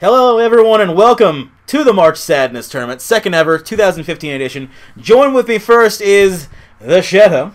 Hello, everyone, and welcome to the March Sadness Tournament, second ever, 2015 edition. Join with me first is the Shadow.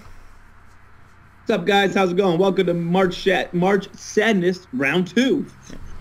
What's up, guys? How's it going? Welcome to March Shat- March Sadness Round Two.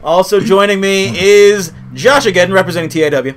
Also joining me is Josh again, representing TAW.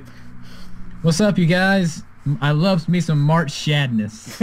What's up, you guys? I love me some March Shadness.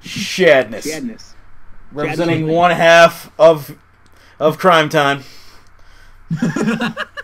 Shadness, Sadness. representing Shadness. one half of of Crime Time.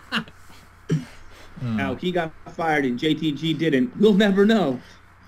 Hmm. How he got fired and JTG didn't. We'll never know.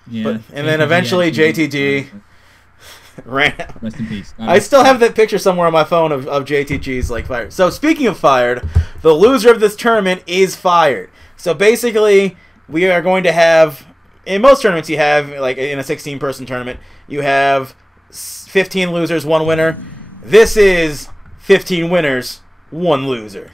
Yeah. But- and then eventually actually- JTG Ran out. Rest in peace. I still have that picture somewhere on my phone of, of JTG's like fired. So speaking of fired, the loser of this tournament is fired. So basically, we are going to have in most tournaments you have like in a 16 person tournament, you have 15 losers, one winner. This is 15 winners, one loser.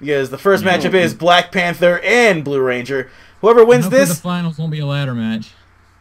Because the first matchup is Black Panther and Blue Ranger. Whoever wins Hopefully this, the finals won't be a ladder match.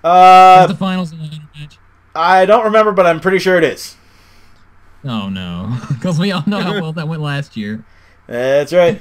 uh, Is the finals a ladder match? I don't remember, but I'm pretty sure it is. Oh no, because we all know how well that went last year. That's right.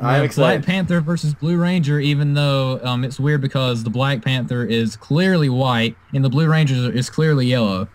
I'm have excited. Black Panther versus Blue Ranger, even though um, it's weird because the Black Panther is clearly white and the Blue Ranger is clearly yellow.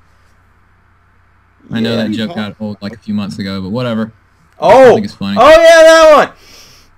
I know Yeah. that joke got old like a few months ago, but whatever. Oh, think it's funny. oh yeah, that one.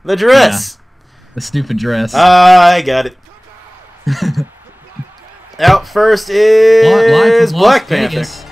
The dress. The stupid dress. Ah, I got it. Out first is Black Panther, Vegas.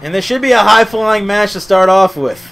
and this should be a high flying match to start off with.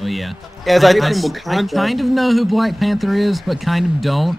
Oh yeah. As I, I- I, I kind of know who Black Panther is, but kind of don't.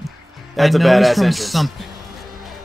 that's I a know badass he's from entrance. something.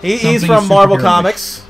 He, he's from Marvel. Comics.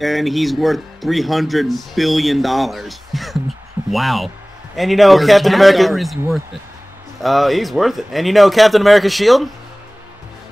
And he's worth three hundred billion dollars. Wow. And you know Or Captain Jack Or America. is he worth it? Uh, he's worth it. And you know Captain America's shield.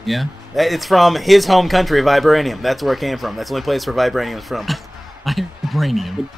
Yeah. It's from his home country, Vibranium. That's where it came from. That's the only place where Vibranium is from. Vibranium.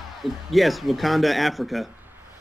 Yes, Wakanda, Africa.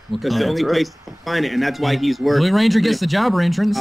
Because the only right. place to find it, and that's why he's worth. Blue Ranger gets the jobber entrance.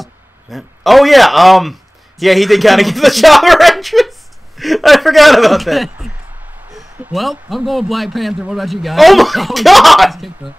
Oh yeah, um, yeah, he did kind of get the jobber entrance. I forgot about that. Well, I'm going Black Panther. What about you guys? Oh my God!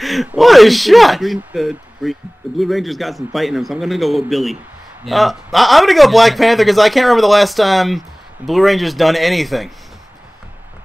He's kicked. What a The shot! Green- The, Green- the Blue Ranger's got some fight in him, so I'm gonna go with Billy. Yeah. Uh, I- I'm gonna go Yeah. Black Panther because I can't remember the last time the Blue Ranger's done anything.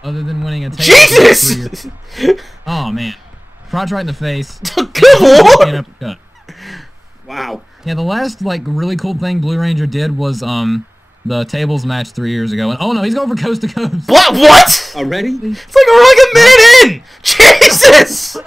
Other than winning a table for three Jesus! Oh man. Crotch right in the face. Good And lord! Wow. Yeah, the last like really cool thing Blue Ranger did was um the tables match three years ago. And oh no, he's going for coast to coast. What? What? Already? It's like we're like a minute in. Jesus!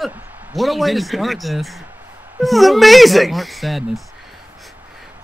What a way to start this. This is a way to amazing. March Sadness.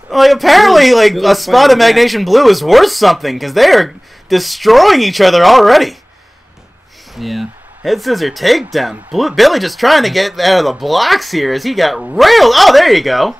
Like apparently, Billy's- like a spot of fighting back. Magnation Blue is worth something because they are destroying each other already. Yeah. Head scissor takedown. Blue, Billy just trying to get out of the blocks here as he got railed. Oh, there you go.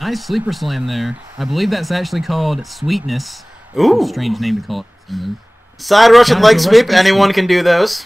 Nice sleeper slam there. I believe that's actually called Sweetness. Ooh. Strange name to call it. Side Russian Counter leg sweep. Anyone sweep. can do those.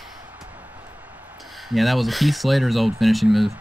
Yeah, that was Heath Slater's old finishing move.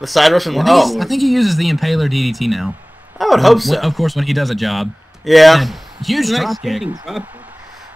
The side Russian. I think, Oh, I think he uses the Impaler DDT now. I would hope When- so. Of course, when he does a job. Yeah. And huge Nice drop kick. drop.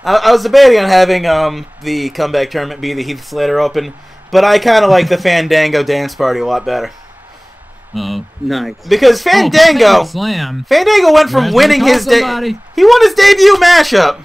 I, I was debating on having um the comeback tournament be the Heath Slater Open, but I kind of like the Fandango dance party a lot better Uh-oh. Nice. because Fandango, Oh, Fandango. slam. Fandango went from Raspberry winning his de- he won his debut mashup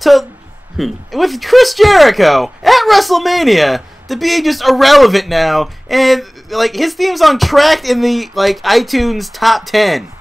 to Hmm. with Chris Jericho at WrestleMania to being just irrelevant now, and like his theme's on track in the like iTunes top ten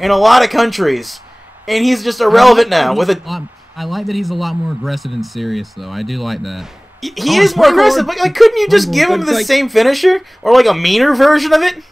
in a lot of countries, and he's just irrelevant like now with he's a. lot- I like that he's a lot more aggressive and serious, though. I do like that. He Oh, is more aggressive, but like, couldn't you just give him the like- same finisher or like a meaner version of it?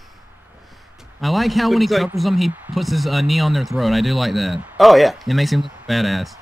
I like how But when he like- covers them, he puts his uh, knee on their throat. I do like that. Oh yeah, It makes him look badass.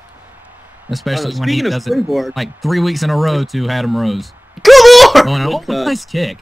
Especially Uh, when he does it like three weeks in a row to Adam Rose. Good lord! Going, oh, Uh, nice kick.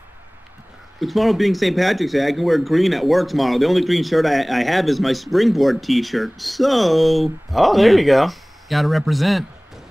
with tomorrow being St. Patrick's Day, I can wear green at work tomorrow. The only green shirt I, I have is my springboard T-shirt. So Oh, there Yeah. you go. Got to represent.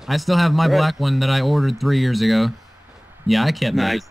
I still have my Right. black one that I ordered three years ago. Yeah, I kept nice.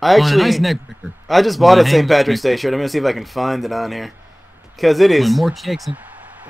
I that. On a actually, nice neck breaker. I just bought a St. Patrick's Day shirt. I'm gonna see if I can find it on here, because it is. When more kicks. And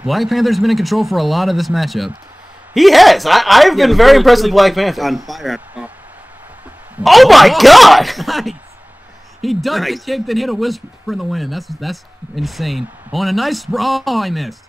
Black Panther's been in control for a lot of this matchup. He has. I, I've Yeah, been very Billy- impressed with Black Panther. On fire. Oh, Oh my Oh, god! Nice. He ducked Nice. the kick, then hit a whisper in the wind. That's that's insane. On a nice, oh, I missed.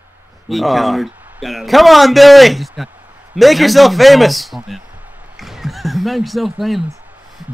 He Aw. countered. Got out of Come on, I Billy! got- Make yourself famous! balls on it. Make yourself famous.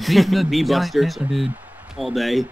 Beat the Knee busters. panther dude. all day.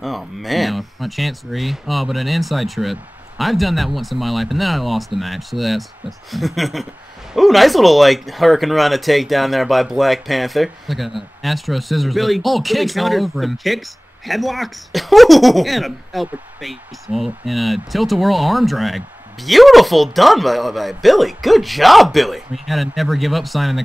Oh, You man. know, on chancery. Oh, but an inside trip. I've done that once in my life, and then I lost the match. So that's that's Ooh, nice little, like, Hurricane run Rana takedown there by Black Panther. like a Astro scissors. Billy, oh, Billy kicks all over him. Kicks, headlocks, Ooh, and a elbow face. Well, and a tilt a whirl arm drag. beautiful done by, by Billy. Good job, Billy. We had a never give up sign in the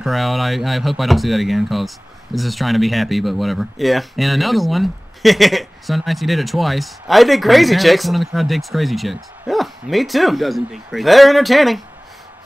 crowd. I, I hope I don't see that again because this is trying to be happy, but whatever. Yeah. And another one. I So nice he did it twice. I did crazy Apparently chicks. One in the crowd digs crazy chicks. Yeah, me too. Who too. doesn't think crazy? They're entertaining.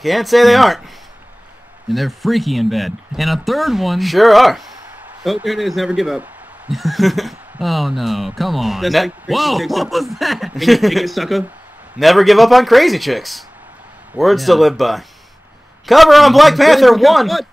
Can't say they Yeah. aren't. And they're freaky in bed. And a third one. Sure are. Oh, there it is. Never give up. Oh no! Come on! That's Ne- like Whoa! chicks. What was that? Take it, sucker. Never give up on crazy chicks. Words to live by. Cover on Black Panther one. out,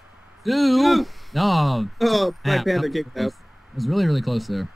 Two. No. Oh, Black Ah, Panther kicked was out. It was really, really close there.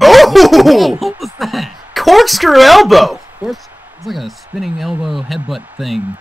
Oh! What was that? Corkscrew elbow. Of. It's like a spinning elbow headbutt thing.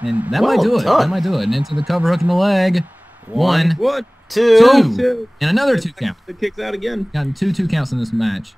And that Well might do it. done. That might do it. And into the cover hook in the leg. One. One, two. Two. two. And another two count. The kicks out again. Gotten two two counts in this match.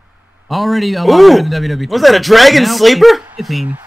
Already a lot Ooh. better than WWE. Was that a dragon Now, sleeper? Guillotine.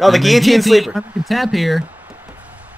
Oh, the And guillotine sleeper. Can tap here.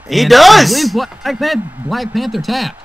He And does. Black, Black, Panther tapped.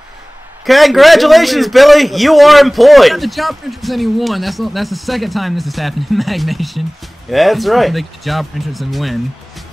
Congratulations, Billy. You are Got the employed. job entrance and he won. That's the, that's the second time this has happened in Mag Nation. That's They right. get the job entrance and win.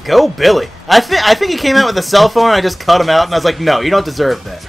Go, Billy. I think I think he came out with a cell phone. And I just cut him out, and I was like, no, you don't deserve that.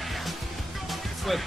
But,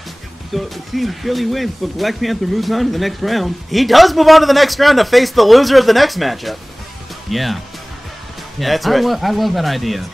so it seems Billy wins, but Black Panther moves on to the next round. He does move on to the next round to face the loser of the next matchup. Yeah. Yeah, That's I, right. lo- I love that idea.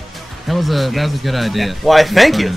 That was a that was a good idea. Why, thank you.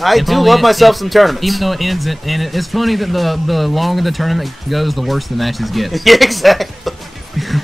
I If do love it- myself it- some tournaments. Even though it ends, it, and it, it's funny that the the longer the tournament goes, the worse the matches get. yeah, exactly.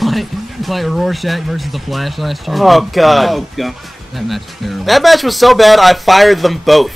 like like Rorschach versus the Flash last year. Oh god. Oh, God. that match was terrible. That match was so bad, I fired them both.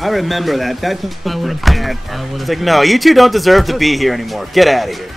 I remember that. That took I would have. bad. I would It's like, no, you two don't deserve to be here anymore. Get out of here.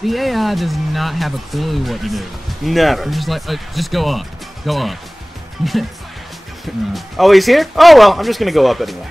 The AI does not have a clue what to do. Never. They're just like, uh, just go up, go up. Uh, Oh, he's here? Oh, well, I'm just gonna go up anyway.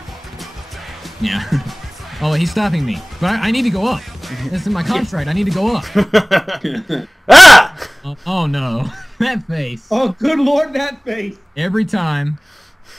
yeah. oh, he's stopping me, but I, I need to go up. This is my contract. I need to go up. ah! Oh, oh no, that face. oh, good lord, that face. Every time.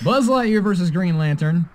Buzz Lightyear versus Green Lantern.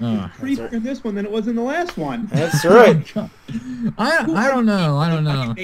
Uh, Creepier in this one than it was in the last one. That's right. I, I don't know. I don't know.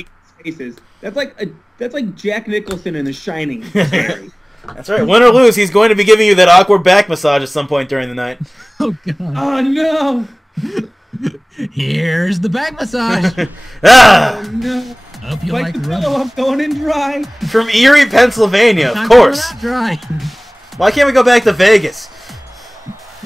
Faces. That's like a, that's like Jack Nicholson in The Shining. That's right. Win or lose, he's going to be giving you that awkward back massage at some point during the night. Oh god. oh no! Here's the back massage. ah! Oh no! Hope you Like like the the pillow. I'm going in dry. From Erie, Pennsylvania, of course. dry. Why can't we go back to Vegas?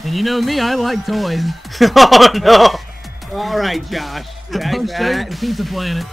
And you know me, I like toys. oh, no. All right, Josh. I'll That, show you that, the Pizza Planet.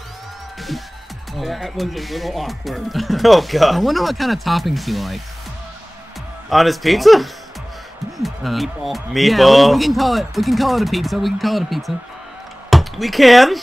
Oh. that was a little awkward. Oh, god. I wonder what kind of toppings he likes. On his pizza? Uh, Meatball. yeah, we, we can call it. We can call it a pizza. We can call it a pizza. We can.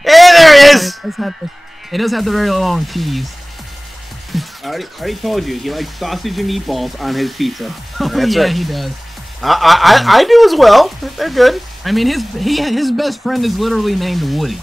Hey, there it is. It does have the, it does have the very long cheese. I already, I already told you he likes sausage and meatballs on his pizza. Oh That's yeah, right. he does. I, I, I, I do as well. They're good. I mean, his he his best friend is literally named Woody.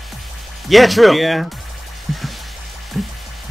Yeah, true. Yeah.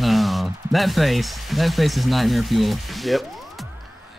Oh, that face. That face is nightmare fuel. Yep.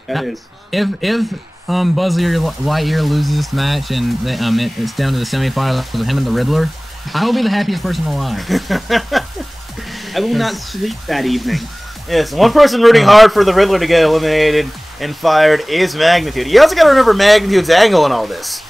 That is. If if um Buzz Lightyear Lightyear loses this match and they, um it, it's down to the semifinals with him and the Riddler, I will be the happiest person alive. I will not sleep that evening. Yes, one person rooting Uh. hard for the Riddler to get eliminated and fired is Magnitude. You also got to remember Magnitude's angle in all this.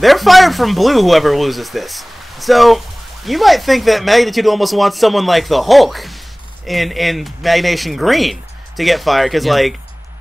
They're fired from Blue, whoever loses this. So, you might think that Magnitude almost wants someone like the Hulk in in Magnation Green to get fired, because, Yeah. like,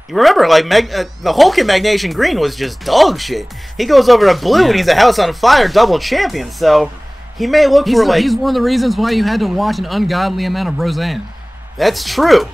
you remember, like, Mag- uh, the Hulk in Magnation Green was just dog shit. He goes over to Blue Yeah. and he's a House on Fire double champion, so he may look He's, for, the- like, he's one of the reasons why you had to watch an ungodly amount of Roseanne. that's true.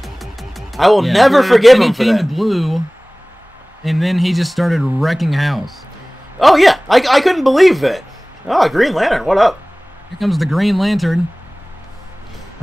I will Yeah. never Yeah. forgive And him he for came that. to Blue, and then he just started wrecking house. Oh yeah, I, I couldn't believe it. Oh, Green Lantern, what up? Here comes the Green Lantern.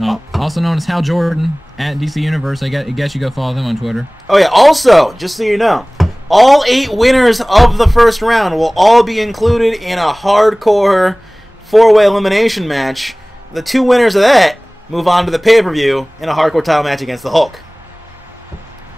Uh, also known as Hal Jordan at DC Universe. I guess, you go follow them on Twitter. Oh yeah. Also, just so you know, all eight winners of the first round will all be included in a hardcore four-way elimination match. The two winners of that move on to the pay-per-view in a hardcore title match against the Hulk.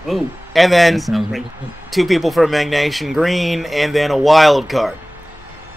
Oh, And then That really good. two people from Magnation Green, and then a wild card.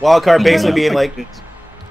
Wild card oh, basically being like,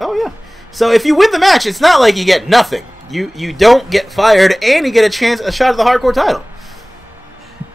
oh yeah. So if you win the match, it's not like you get nothing. You you don't get fired, and you get a chance, a shot at the hardcore title.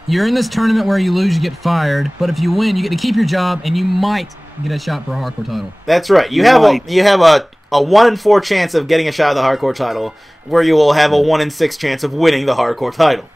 You're in this tournament where you lose, you get fired. But if you win, you get to keep your job, and you might get a shot for a hardcore title. That's right. You have a you have a a one in four chance of getting a shot at the hardcore title, where you will have a one in six chance of winning the hardcore title.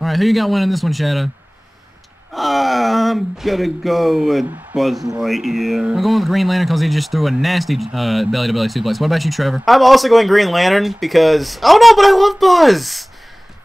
All right, who you got winning this one, Shadow? I'm gonna go with Buzz Lightyear. I'm going with Green Lantern because he just threw a nasty uh, belly-to-belly suplex. What about you, Trevor? I'm also going Green Lantern because oh no, but I love Buzz.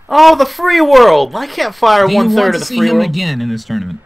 Oh, the free world. I can't fire Do you one want third to of the see free him world. again in this tournament?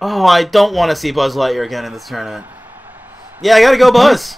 Oh, I don't want to see Buzz Lightyear again in this tournament. Yeah, I gotta go Buzz.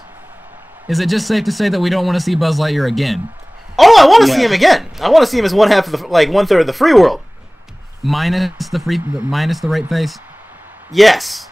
Is it just safe to say that we don't want to see Buzz Lightyear again? Oh, I want to see him again. I want to see him as one half of the like one third of the free world. Minus the free, minus the rape face. Yes.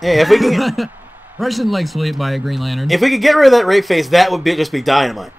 Yeah, if we can, Russian leg sweep by a Green Lantern. if we could get rid of that rape face, that would be just be dynamite.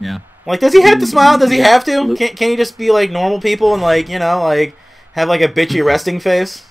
yeah. Like, does he have to smile? Does he have to? Can can he just be like normal people and like you know like have like a bitchy resting face?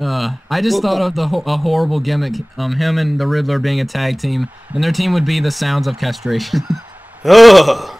Uh, I just Well, thought of the ho- a horrible gimmick. Um, him and the Riddler being a tag team, and their team would be the Sounds of Castration. Ugh.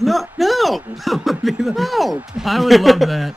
No, no, Would be the- no. I would love that.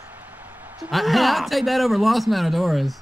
I, hey, I'd take that over Los Matadores.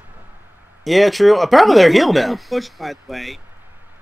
Yeah, true. Apparently they're healed now. Push, by the way,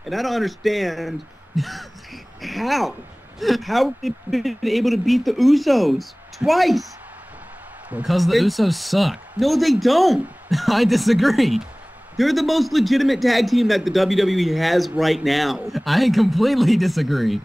and I don't understand how. How they've they been able to beat the Usos twice? Because the It- Usos suck. No, they don't. I disagree. They're the most legitimate tag team that the WWE has right now. I completely disagree.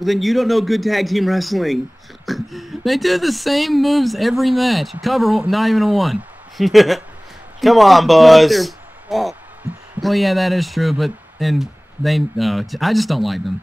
Well, then you don't know good tag team wrestling. They do the same moves every match. Cover, not even a one. Come on, It's not their Buzz. Well, yeah, that is true, but and they, no, I just don't like them.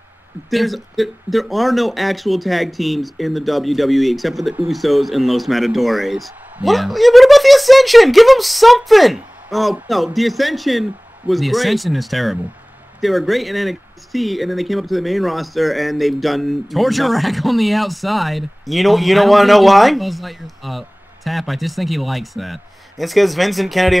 There's there, there are no actual tag teams in the WWE except for the Usos and Los Matadores. What, Yeah. yeah, what about the Ascension? Give them something. Oh no, the Ascension was The great. Ascension is terrible. They were great in NXT, and then they came up to the main roster and they've done Torture nothing. rack on the outside. You know, Um, you don't don't want to know why? Buzz Lightyear's, uh, tap. I just think he likes that. It's because Vincent Kennedy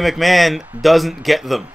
McMahon doesn't get them.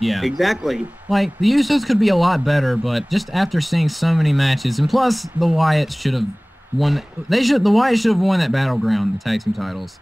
Yeah. Exactly. Like the Usos could be a lot better, but just after seeing so many matches, and plus the Wyatts should have won. They should. The Wyatts should have won that battleground, the tag team titles.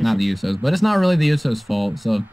Not the Usos, but it's not really the Usos' fault. So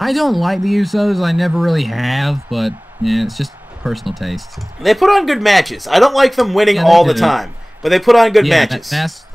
I don't like the Usos. I never really have, but yeah, it's just personal taste. They put on good matches. I don't like them winning Yeah, they all the time, but they put on good yeah, that- that's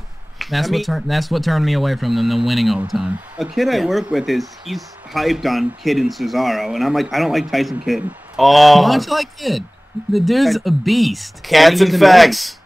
that's I what mean- that's what turned me away from them. Them winning all the time. A kid I work with is he's hyped on Kidd and Cesaro, and I'm like, I don't like Tyson Kidd. Oh, Why don't you like Kidd? The dude's a beast. cats and facts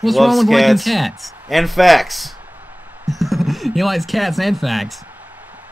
What's Loves wrong with liking cats. cats? and facts. He likes cats and facts.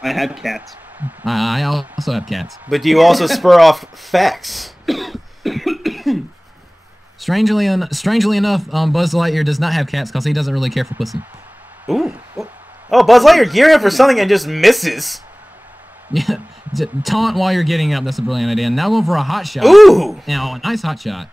I have cats. I, I also have cats. But do you also spur off facts? Strangely, en- strangely enough, um, Buzz Lightyear does not have cats because he doesn't really care for pussy. Ooh. Oh, Buzz Lightyear gearing up for something and just misses. Yeah, taunt while you're getting up. That's a brilliant idea. Now going for a hot shot. Ooh, Now a nice hot shot.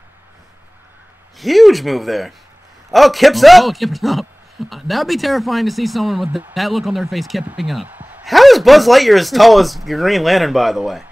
huge move there. Oh, Kip's Oh, oh, up. keeping up. Uh, that would be terrifying to see someone with th- that look on their face keeping up. How is Buzz Lightyear as tall as Green Lantern, by the way?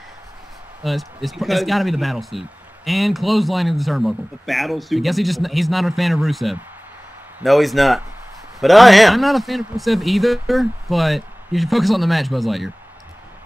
Uh, it's it's, it's got to be the battle suit and clotheslining the turnbuckle. The battle suit. I guess he just he's not a fan of Rusev. No, he's not. But I am I'm not a fan of Rusev either, but you should focus on the match, Buzz Lightyear.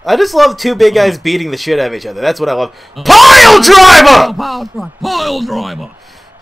I just love two big guys beating the shit out of each other. That's what I love. Uh-oh. Pile driver. pile driver! Pile driver!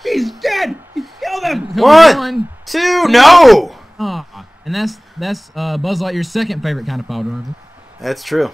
He's dead. He killed him. Come One. Two. No. Ah, and that's that's uh, Buzz Lightyear's second favorite kind of pile driver. That's true.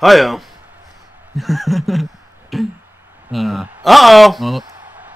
Hiyo. Uh, Uh oh. oh,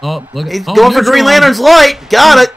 oh, look at He's oh, going for. Green Lantern's light. Got it.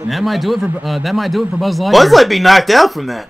And that might do it for uh, that might do it for Buzz Lightyear. Buzz Light be knocked out from that.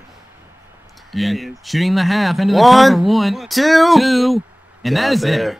And Yeah, shooting the half into the One, cover. One, Two. two, and that is there. it.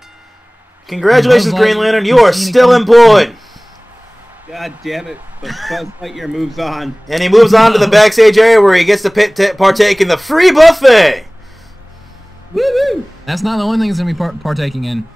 Congratulations, Green Lantern. You are still employed. God damn it! But Buzz Lightyear moves on. And he moves on to the backstage area where he gets to pit- t- partake in the free buffet. Woo woo! That's not the only thing he's gonna be par- partaking in.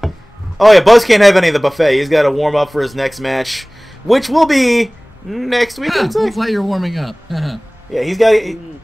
Oh yeah, Buzz can't have any of the buffet. He's got to warm up for his next match, which will be next week. Ah, I'd say. like you're warming up. Yeah, he's got. he-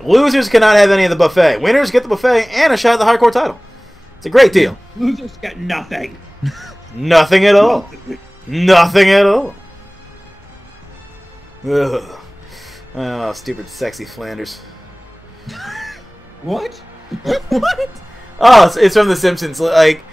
losers cannot have any of the buffet. Winners get the buffet and a shot at the hardcore title. It's a great deal. Losers get nothing. Nothing at all. Nothing at all. Ugh. Oh, stupid, sexy Flanders. What? what? Oh, it's, it's from The Simpsons. Like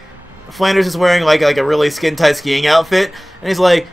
Flanders is wearing like like a really skin tight skiing outfit, and he's like,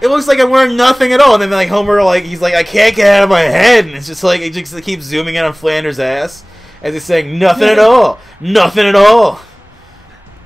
"It looks like I'm wearing nothing at all." And then like Homer, like he's like, "I can't get out of my head," and it's just like it just keeps zooming in on Flanders' ass as he's saying, "Nothing at all, nothing at all."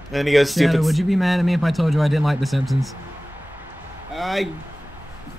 And then he goes, "Stupid." Shadow, would you be mad at me if I told you I didn't like The Simpsons? I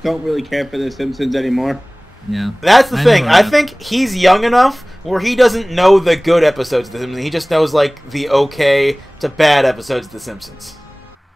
don't really care for The Simpsons anymore. Yeah. That's the I thing. I think he's young enough where he doesn't know the good episodes of The Simpsons. He just knows like the okay to bad episodes of The Simpsons.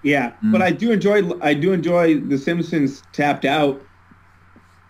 Yeah, Hmm. but I do enjoy. I do enjoy The Simpsons tapped out,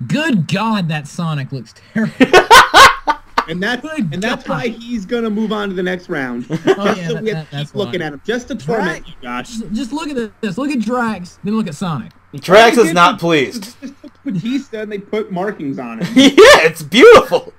Good God, that Sonic looks terrible. and that's Good and that's God. why he's gonna move on to the next round. Oh, just yeah, so that- we that- to that's keep looking why. at him, just to torment Drax- you, Josh. just, just look at this. Look at Drax. Then look at Sonic. Drax is not was- pleased. Just took Batista and they put markings on it yeah, it's beautiful.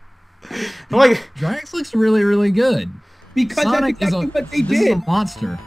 I'm like, Drax looks really, really good. because Sonic that's is a, what they this did. is a monster.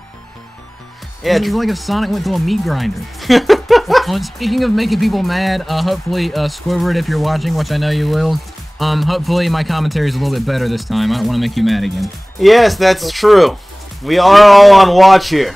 yeah, It's like if Sonic went to a meat grinder. oh, and speaking of making people mad, uh, hopefully, uh, Squidward, if you're watching, which I know you will, um, hopefully my commentary is a little bit better this time. I don't want to make you mad again. yes, that's true. We are all on watch here.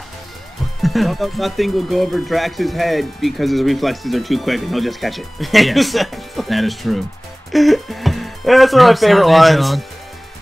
Although nothing will go over Drax's head because his reflexes are too quick and he'll just catch it. Yes. That is true. that's one of my favorite lines. Hedgehog.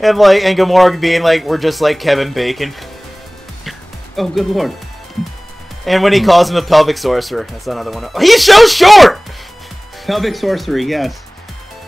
And like, and Gamora being like, "We're just like Kevin Bacon." Oh, good lord. And when he calls him a pelvic sorcerer, that's another one. He's so short. Pelvic sorcery, yes.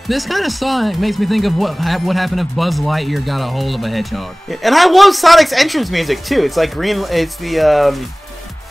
This kind of Sonic makes me think of what hap- would happen if Buzz Lightyear got a hold of a hedgehog. And I love Sonic's entrance music too. It's like green. It's the um,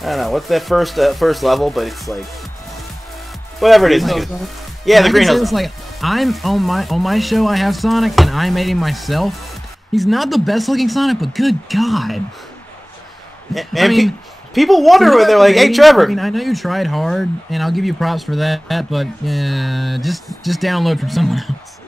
I don't know what's that first uh, first level, but it's like whatever it is. Green It's Hill good. Zone? Yeah, the I green say like I'm on my on my show. I have Sonic, and I made him myself. He's not the best looking Sonic, but good God. And, I and pe- mean, people wonder You where they're like, "Hey. Trevor." I mean, I know you tried hard, and I'll give you props for that. But uh, just just download from someone else.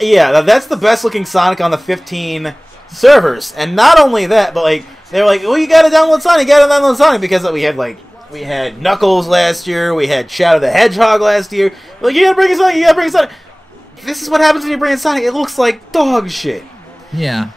Yeah, that's the best looking Sonic on the 15 servers. And not only that, but like they're like, "Well, you got to download Sonic. You got to download Sonic because we had like we had Knuckles last year, we had Shadow the Hedgehog last year. Like, you got to bring Sonic. You got to bring Sonic. This is what happens when you bring Sonic. It looks like dog shit. Yeah.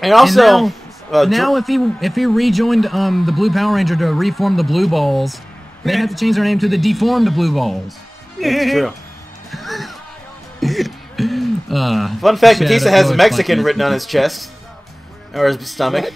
And also, and now, uh, now if he if he rejoined um the Blue Power Ranger to reform the Blue Balls, they have to change their name to the Deformed Blue Balls. Yeah, it's true. Uh, Fun fact: Shadow Batista has always Mexican fucking- written on his chest or his stomach.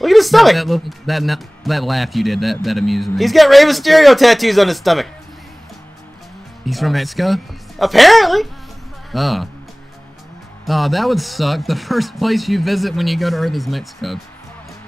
Look at his stomach. That, little, that that that laugh you did that that amused me. He's got Rey Mysterio tattoos on his stomach. He's from Mexico. Apparently. Oh. Oh, that would suck. The first place you visit when you go to Earth is Mexico.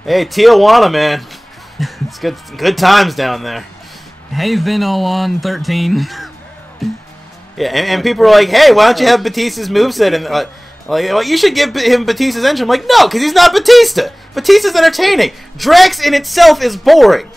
Hey, Tijuana, man. It's good, good times down there. Hey, Vinolon 13. Yeah, and, and people are like, "Hey, why don't you have Batista's moveset?" And uh, like, well, you should give him Batista's entrance. I'm like, no, because he's not Batista. Batista's entertaining. Drax in itself is boring.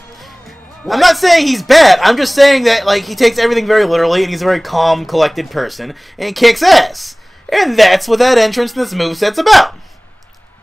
I'm not saying he's bad. I'm just saying that like he takes everything very literally, and he's a very calm, collected person, and he kicks ass. And that's what that entrance and this moveset's about.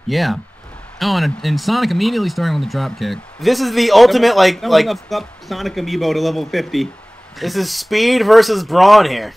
Yeah. Oh, and, and Sonic immediately starting with the drop kick. This is the ultimate like Someone like up Sonic Amiibo to level 50. This is speed versus brawn here.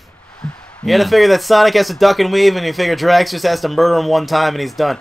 You had to figure that Sonic has to duck and weave, and you figure Drax just has to murder him one time, and he's done.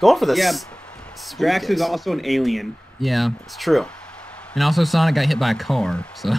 Going for this. Yeah, Drax is also an alien. Yeah. It's true. And also Sonic got hit by a car, so.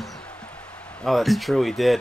Oh, that's true. He did.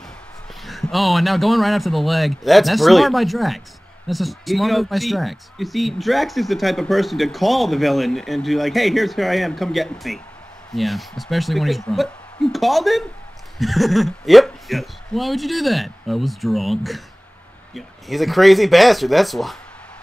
Oh, and now going right after the leg. That's That's brilliant. smart by Drax. That's a You smart know, move by see- Drax. You see, Drax is the type of person to call the villain and to like, hey, here's who I am, come get me. Yeah, especially when he's drunk. What? You called him? Yep. Yes. Why would you do that? I was drunk. Yeah. He's a crazy bastard. That's why.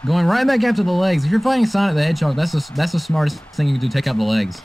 Going right back after the legs. If you're fighting Sonic the Hedgehog, that's the that's the smartest thing you can do. Take out the legs.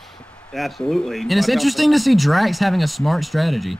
Absolutely. And it's interesting to see Drax having a smart strategy.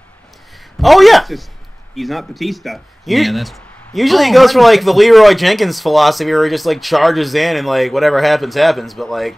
Oh yeah. He's not Batista. You- yeah, that's Usually he Oh, goes for like the Leroy Jenkins philosophy, where he just like charges in and like whatever happens happens. But like,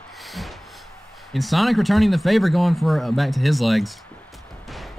in Sonic returning the favor, going for uh, back to his legs.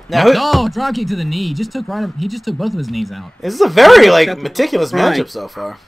now who- oh, drop kick to the knee. Just took right. He just took both of his knees out. this is a very like meticulous right. matchup so far.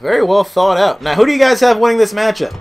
Very well thought out. Now, who do you guys have winning this matchup?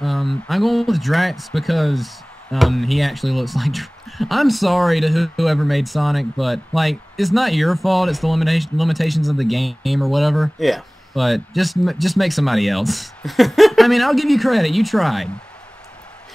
Um, I'm going with Drax because um he actually looks like. Dr- I'm sorry to whoever made Sonic, but like it's not your fault. It's the limitation limitations of the game or whatever. Yeah. But just just make somebody else. I mean, I'll give you credit. You tried.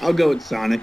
I'll go with Sonic.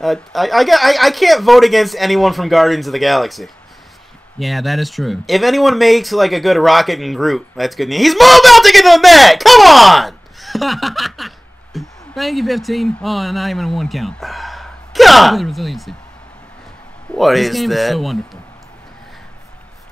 Uh, I, I, I I can't vote against anyone from Guardians of the Galaxy. Yeah, that is true. If anyone makes like a good Rocket and Groot, that's good. news. He's mobility in the mat. Come on, Thank you, 15. Oh, not even a one count. God, the resiliency. what This is game that? is so wonderful.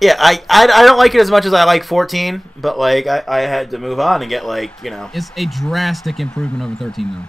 Yeah, I, I I don't like it as much as I like 14, but like I, I had to move on and get like you know. It's a drastic improvement over 13, though.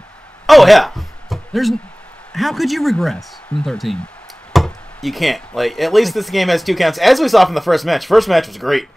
Oh yeah, There's, how could you regress from 13? you can't. Like at least this game has two counts, as we saw from the first match. First match was great.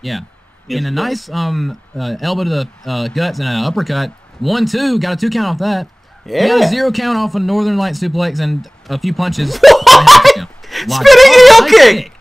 Yeah. Yes, and a nice um uh, elbow to the uh, guts and an uppercut. One, two, got a two count off that. He got a zero count off a Northern Light suplex and a few punches. What? Logic. Spinning heel nice kick.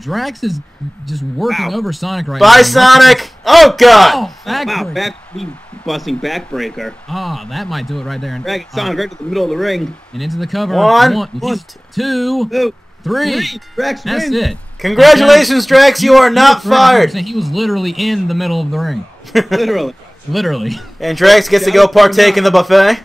Drax is just working Wow. over Sonic right Bye, now. Sonic. Oh God. Oh, back Wow, back we busting backbreaker. Ah, that might do it right there. And, Dragging uh, Sonic right to the middle of the ring. and into the cover. One, One, one, two, Two, three. three. Drax That's wins. it. Congratulations, Drax. You are not He fired. He was literally in the middle of the ring. Literally. Literally. And Drax gets to go partake in the buffet.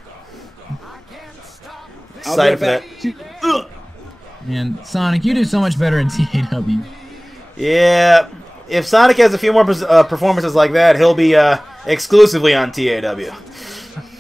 I'll Excited for that. back Ugh. And Sonic, you do so much better in TAW. Yeah. If Sonic has a few more uh, performances like that, he'll be uh, exclusively on TAW.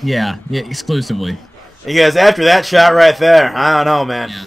Yeah, yeah, exclusively. Because after that shot right there, I don't know, man. Yeah.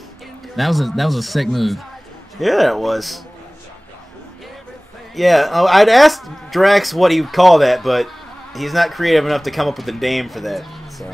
That was a that was a sick move. Yeah, it was. Yeah, oh, I'd asked Drax what he'd call that, but he's not creative enough to come up with a name for that. So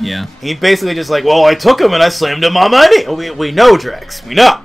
Yeah. he basically just like, well, I took him and I slammed him on my knee. We, we know, Drax. We know.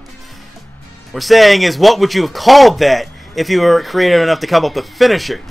We're saying is, what would you have called that if you were creative enough to come up with a finisher?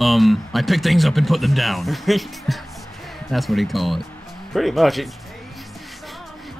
Um, I pick things up and put them down. That's what he called it. Pretty much. It,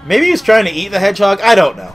maybe he's trying to eat the hedgehog. I don't know.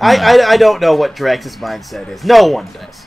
I, I, I don't know what Drax's mindset is. No one does.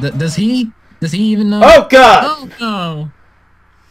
Th- does he? Does he even know? Oh God! Oh no,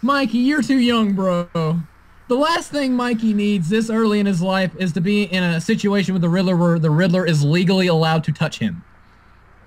Mikey, you're too young, bro. The last thing Mikey needs this early in his life is to be in a situation with the Riddler where the Riddler is legally allowed to touch him.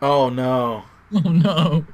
Oh no! Oh no.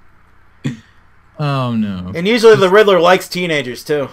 Oh no. And usually the Riddler likes teenagers too.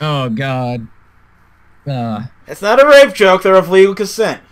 Oh god. Uh, It's not a rape joke. They're of legal consent.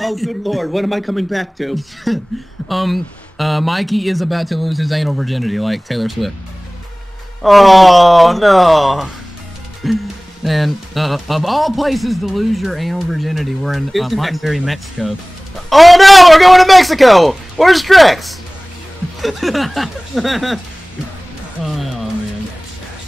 Oh, good lord. What am I coming back to? um, uh, Mikey is about to lose his anal virginity like Taylor Swift. Oh no! And uh, of all places to lose your anal virginity, we're in uh, Monterrey, Mexico. Oh no! We're going to Mexico. Where's Drax? Oh man.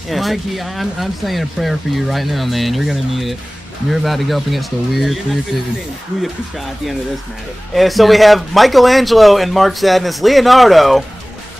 Yeah, Mikey, I'm, I'm saying a prayer for you right now, man. You're gonna need it. You're about to go up against the weird, You're weird not going to dude. say Booyakasha at the end of this match. And so we have Michelangelo and Mark Sadness, Leonardo,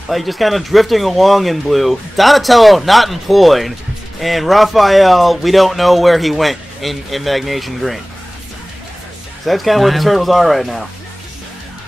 like just kind of drifting along in blue. Donatello not employed, and Raphael, we don't know where he went in, in Magnation Green. So that's kind of where the I'm- turtles are right now.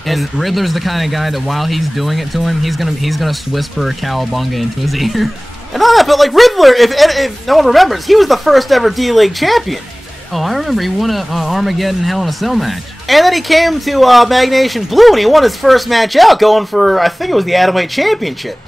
And Riddler's the kind of guy that while he's doing it to him, he's gonna he's gonna whisper cowabunga into his ear. And all that, but like Riddler, if if no one remembers, he was the first ever D League champion, oh, I remember he won a uh, Armageddon Hell in a Cell match. and then he came to uh, Magnation Blue and he won his first match out, going for I think it was the Atomweight Championship.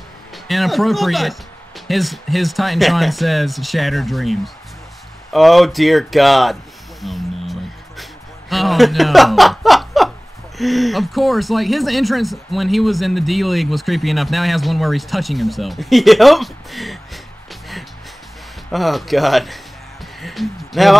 Inappropriate. His his Titantron says shattered dreams. Oh dear God! Oh no. Oh no. of course, like his entrance when he was in the D League was creepy enough. Now he has one where he's touching himself. yep. Oh God. Now,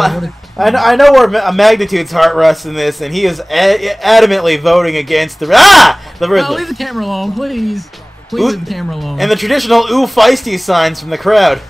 I, I know where Ma- Magnitude's heart rests in this, and he is a- adamantly voting against the ah the No, Riddler leave the camera alone, please. Please Ooh, leave the camera alone. and the traditional "ooh feisty" signs from the crowd.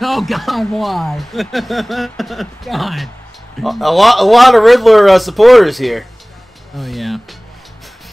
oh God, why? God. A, a lot, a lot of Riddler uh, supporters here. Oh yeah.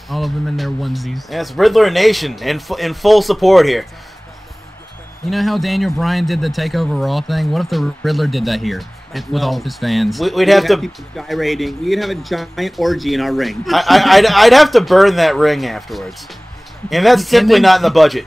All of them in their onesies. Yes, Riddler Nation in in full support here. You know how Daniel Bryan did the Takeover Raw thing? What if the Riddler did that here and- with all of his fans? We, we'd have to. people gyrating. We'd have a giant orgy in our ring. I, I, I'd, I'd have to burn that ring afterwards, and that's And simply then- not in the budget.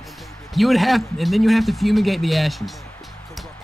You would have, and then you have to fumigate the ashes.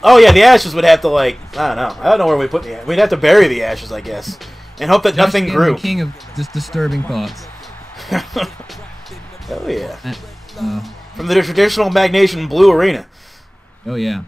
Oh yeah, the ashes would have to like I don't know. I don't know where we put the. We'd have to bury the ashes, I guess, and hope that Josh nothing grew. The king of just disturbing thoughts. Oh yeah, Uh, from the traditional Magnation Blue Arena, oh yeah.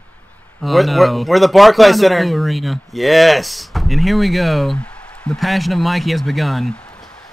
Oh where, no. where, where the Barclays Not the Center. Blue Arena. Yes, And here we go. The passion of Mikey has begun.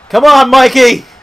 come on, Mikey.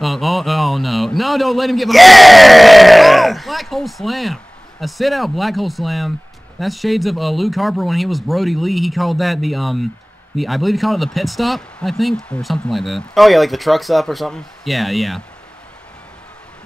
Oh, oh, oh no. No, don't let him get behind. Yeah. Oh, black hole slam. A sit out black hole slam. That's shades of uh, Luke Harper when he was Brodie Lee. He called that the um the I believe he called it the pit stop, I think, or something like that. Oh yeah, like the Truckstop or something. Yeah, yeah.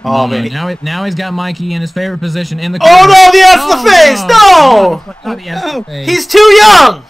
Oh No, no, man. he- Now, it, now he's got Mikey in his favorite position in the. Corner. Oh corner. no, the ass Oh, the face. No, Not- not the ass to the No. face. he's too young.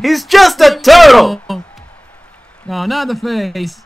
He's just a turtle. No, no, not the face.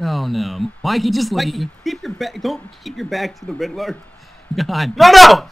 Oh no, Mikey, just leave. Like, keep your back. Don't keep your back to the Riddler. God. No,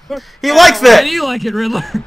no, he likes How that. do you like it, Riddler?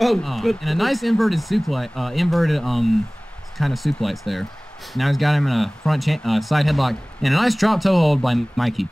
Oh, Oh, good. and a nice inverted suplex, uh, inverted um, kind of suplex there. Now he's got him in a front cha- uh, side headlock and a nice drop toe hold by Mikey.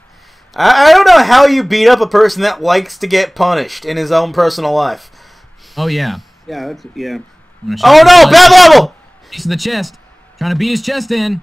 I, I don't know how you beat up a person that likes to get punished in his own personal life. Oh yeah. Yeah, that's yeah. I'm gonna show Oh no, bad level. Piece in the chest, trying to beat his chest in.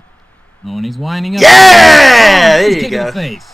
Oh, and he's winding up. Yeah, Oh, there he's you kicking go. the face.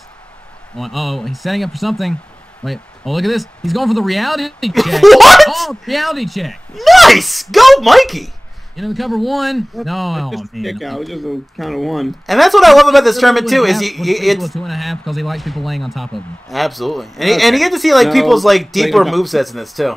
Oh, oh, he's setting up for something. Wait. Oh, look at this. He's going for the reality check. What? Oh, reality check. Nice, go Mikey. Into the cover one. No, just oh, a kick man. out. Just a count of one. And that's what I love about this tournament too. Is have- you, you it's two and a half because he likes people laying on top of him. absolutely, and, he, and you get to see like No, people's like deeper move sets in this too,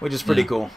which is pretty Yeah. cool.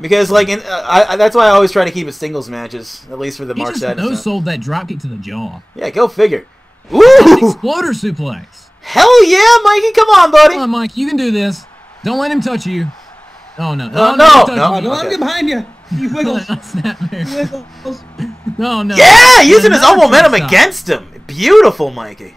Because like, in, uh, I, I, that's why I always try to keep it singles matches, at least for the He March just no sold that drop kick to the jaw. Yeah, go figure. An Ooh, exploder suplex. hell yeah, Mikey, come on, buddy. Come on, Mike. You can do this. Don't let him touch you. Oh no. No! Oh, no, he's touching no. Oh, you. don't let Okay. him get behind you. He wiggles. Snapmare. he wiggles. No, no. Yeah, And using his own momentum stop. against him. Beautiful, Mikey.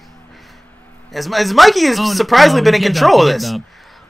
As, as Mikey has Oh, surprisingly no, been in control up, of this. up.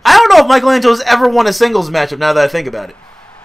I don't know if Michelangelo's ever won a singles matchup. Now that I think about it,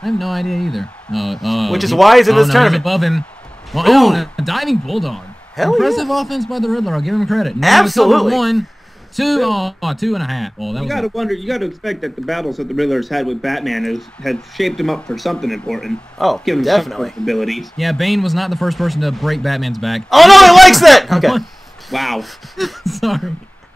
I have no idea either. Oh, oh, Which is he- why he's in oh, this no, tournament. above him. Well, Ooh. oh, a diving bulldog. hell Impressive yeah. offense by the Riddler. I'll give him credit. Now Absolutely. One, two, oh, oh, two and a half. Oh, that You gotta wonder. You gotta expect that the battles that the Riddler's had with Batman has had shaped him up for something important. Oh, Give him definitely. some abilities. Yeah, Bane was not the first person to break Batman's back. Oh no, he likes that. Okay. Wow. Sorry,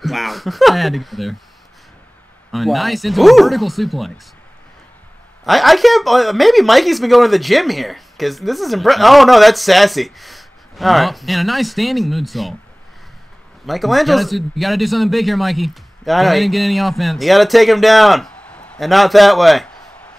Wow. I had to go there. A Wow. nice into Ooh. a vertical suplex. I, I can't. Uh, maybe Mikey's been going to the gym here because this is impressive. Oh no, that's sassy. All right, Oh, and a nice standing moonsault. You Michelangelo's. you gotta do something big here, Mikey. I Go know, ahead and get any offense. you got to take him down, and not that way.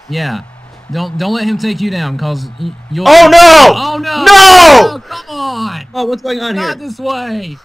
Yeah. Don't don't let him take you down, cause you'll. Oh no! Oh no! No! No, Come on! Oh, what's going on Not here? Not this way!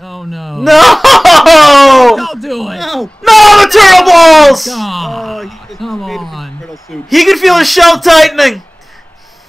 Oh no! No! Don't do it! No. No, the turtle balls! Oh, he just Come made a big on. He can feel his shell tightening.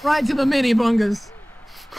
Right to the mini bungas.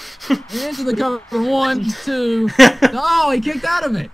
Into the cover. One, two. Oh, he kicked out of it.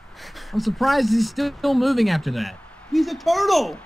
I'm surprised he's still moving after that. He's a turtle.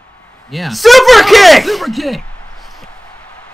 Yeah. Super kick! Super kick.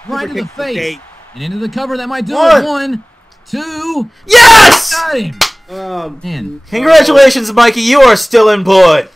Right Super to the face. face. And into the cover. That might do One. it. One, two. Yes! Got him. Um, Man. Congratulations, Mikey. You are still employed.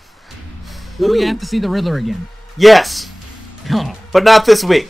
But we have to see the Riddler again. Yes, Oh, but not this week.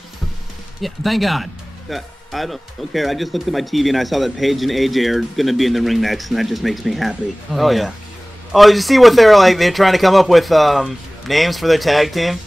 yeah. Thank God. uh, I don't, don't care. I just looked at my TV and I saw that Paige and AJ are gonna be in the ring next, and that just makes me happy. Oh yeah. Oh, did you see what they're like? They're trying to come up with um, names for their tag team.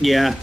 Yeah.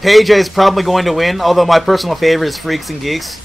Paige is probably going to win, although my personal favorite is Freaks and Geeks.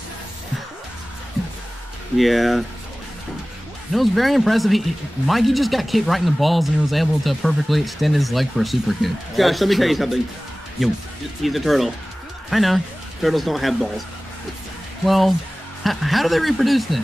Yeah. You know, it was very impressive. He, he, Mikey just got kicked right in the balls, and he was able to perfectly extend his leg for a super kick. Josh, let me tell you something. Yo, He's a turtle. I know. Turtles don't have balls. Well, h- how do they reproduce then?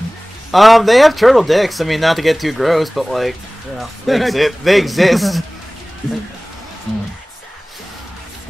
Um, they have turtle dicks. I mean, not to get too gross, but like, you know, they exist. They exist. Oh.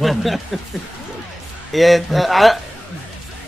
Well, then. yeah, uh, I.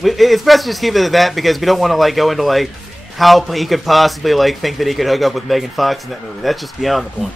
We, it's best to just keep it at that because we don't want to like go into like how he could possibly like think that he could hook up with Megan Fox in that movie. That's just beyond the point.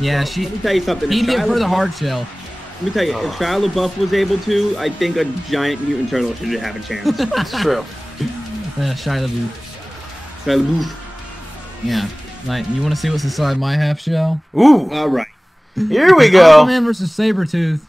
yeah, Let she me tell you something. he If did Shia for the LaBeouf- hard shell. Let me tell you, if Shia LaBeouf was able to, I think a giant mutant turtle should have a chance. That's true. Uh, Shia LaBeouf. Shia LaBeouf. Yeah. Like, you want to see what's inside my half shell? Ooh, All right. here we go. Aquaman versus Sabretooth.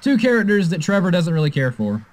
Two characters that Trevor doesn't really care for.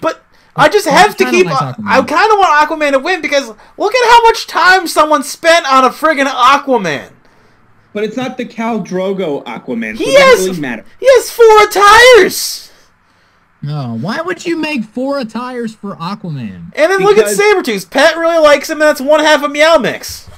But I just have to keep. likes I kind of want Aquaman to win because look at how much time someone spent on a friggin' Aquaman. But it's not the Khal Drogo Aquaman, so He it has- doesn't really matter. He has four tires. No, why would you make four attires for Aquaman? And then look at Because- Sabretooth. Pat really likes him, and that's one half of Meow Mix.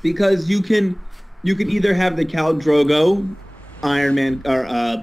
Because you can you can either have the Khal Drogo Iron Man or uh,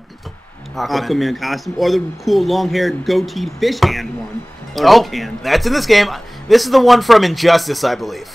Aquaman. costume or the cool long-haired goateed fish hand one. Or Oh, hand. that's in this game. This is the one from Injustice, I believe.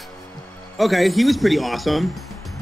Okay, he was pretty awesome.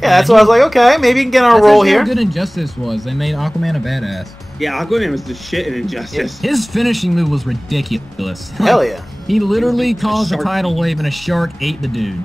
Yeah, that's why I was like, okay, maybe you can get on a That's roll here. How good Injustice was. They made Aquaman a badass. Yeah, Aquaman was the shit in Injustice. His finishing move was ridiculous. Hell yeah. He literally caused a shark. tidal wave and a shark ate the dude.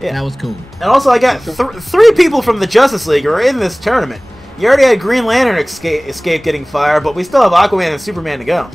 Yeah. That was cool. And also, I got th- three people from the Justice League who are in this tournament. You already had Green Lantern escape, escape getting fired, but we still have Aquaman and Superman to go.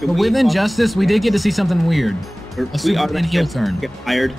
But with Injustice, we did get to see something weird. Or- a Superman heel turn. Get fired.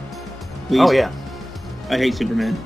Please. Oh yeah, I hate Superman.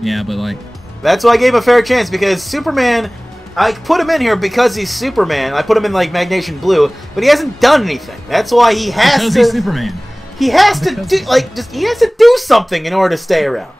Yeah, but like, that's why I gave him a fair chance because Superman. I put him in here because he's Superman. I put him in like Magnation Blue, but he hasn't done anything. That's why he has because to. he's Superman. he has to do like just he has to do something in order to stay around.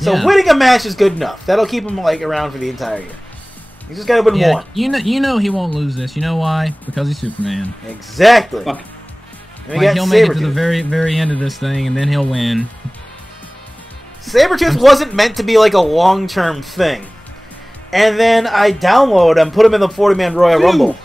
So Yeah. winning a match is good enough. That'll keep him like around for the entire year. He's just got to win Yeah, one. you know, you know he won't lose this. You know why? Because he's Superman. Exactly. Fuck. Like he'll make it to the very, very end of this thing, and then he'll win. Sabretooth wasn't meant to be like a long term thing. And then I download and put him in the 40 man Royal Dude. Rumble.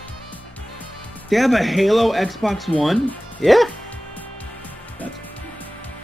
They have a Halo Xbox One. Yeah. That's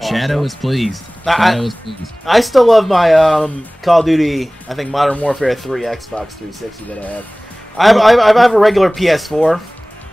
Shadow awesome. is pleased. I- Shadow is pleased. I still love my um, Call of Duty, I think Modern Warfare 3 Xbox 360 that I have. I have, I have, I have a regular PS4,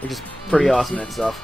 which is pretty awesome and stuff.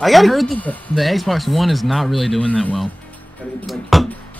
I I got heard that the, the Xbox One is not really doing that well.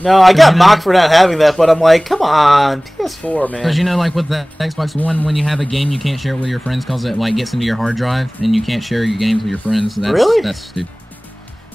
No, I got you know- mocked for not having that, but I'm like, come on, PS4, man. Because you know, like with the Xbox One, when you have a game, you can't share it with your friends because it like gets into your hard drive, and you can't share your games with your friends. That's, Really? That's stupid.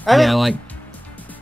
I, yeah, like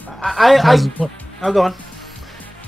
I, I, I what, I'll go on.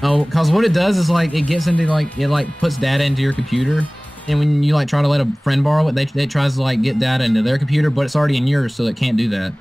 oh, cause what it does is like it gets into like it like puts data into your computer, and when you like try to let a friend borrow it, they they tries to like get data into their computer, but it's already in yours, so it can't do that.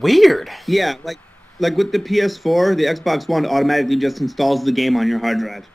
Weird. Yeah, like like with the PS4, the Xbox One automatically just installs the game on your hard drive.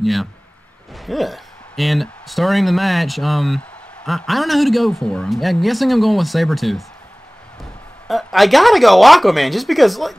Yeah. Yeah. And starting the match, um, I, I don't know who to go for. I'm, I'm guessing I'm going with Sabretooth. I, I gotta go Aquaman just because, like,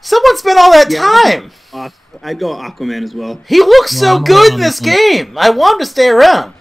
someone spent all that Yeah. time. Uh, I'd go Aquaman as well. He looks Well, so I'm good in this this one. game. I want him to stay around.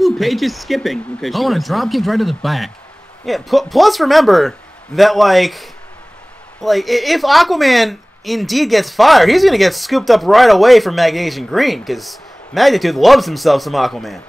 Ooh, Paige is skipping. Okay, she Oh, and a drop kick right to the back. Yeah. Plus, remember that like, like if Aquaman indeed gets fired, he's gonna get scooped up right away from Magnesium Green because Magnitude loves himself some Aquaman.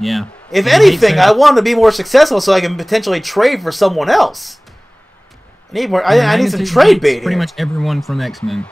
Yeah. If And anything, I want to be more successful so I can potentially trade for someone else. I need more. I, I need some trade bait. Pretty here. much everyone from X Men.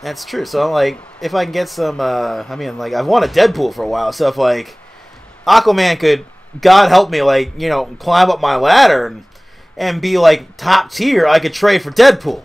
That's true. So I'm like, if I can get some, uh, I mean, like I've wanted Deadpool for a while. So if like Aquaman could, God help me, like you know, climb up my ladder and and be like top tier, I could trade for Deadpool.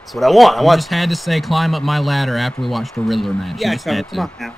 That's what I want. I I want. just had to say climb up my ladder after we watched the Riddler match. Yeah, Trevor, come on now.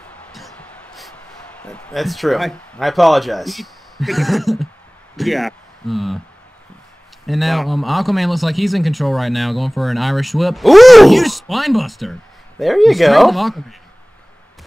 That's true. I- I apologize. Yeah. Uh, and now Wow. um, Aquaman looks like he's in control right now, going for an Irish whip. Huge Ooh, spine buster. there you The go. Oh,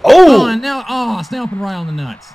Oh, and now oh, stomping right on the nuts.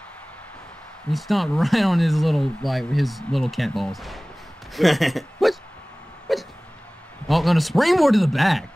He stomped right on his little like his little cat balls. What? What? Oh, on a springboard to the back.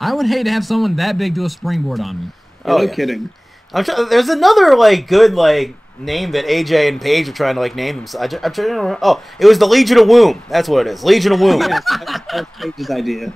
I would hate to have someone that big do a springboard on me. Oh, no yeah. kidding. I'm try- There's another like good like name that AJ and Paige were trying to like name themselves. I'm trying to remember. Oh, it was the Legion of Womb. That's what it is. Legion of Womb. Yes, that's, that's Paige's idea.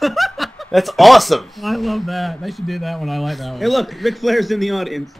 That's awesome. I love that. They should do that one. I like that one. Hey, look, Ric Flair's in the audience.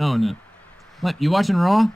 Oh no. What? You watching Raw?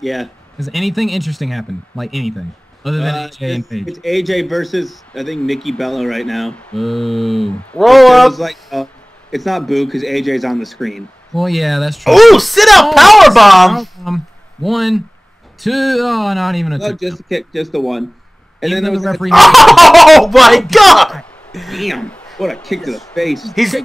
Yeah. Has anything interesting happened? Like anything other than Uh, AJ and it's, Paige? it's AJ versus I think Nikki Bella right now. Ooh. Roll up. was like uh, it's not Boo because AJ's on the screen. Well, yeah, that's true. Ooh, sit out power bomb. Powerbomb. One, two. Oh, not even a No, two. just a kick, just the one. And Even then there was the referee. a, Oh my god! damn, what a kick to the face. He's Kick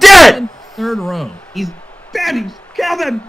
dead! Third row. He's dead. He's Kevin.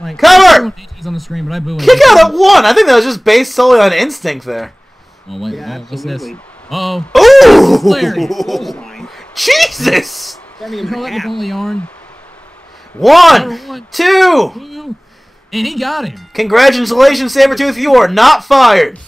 Like, Cover! I boo when AJ's on the screen, but I boo when Kick out at one. I think that was just based solely on instinct there. Oh wait, Yeah, oh, what's this? absolutely. Oh, Flair. Clothesline. Jesus! Turning you him call that in half. the only yarn? One, One, two. two, and he got him. Congratulations, Sabretooth. You are not fired.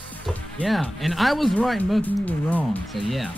Yeah, and I was right and both of you were wrong. So yeah,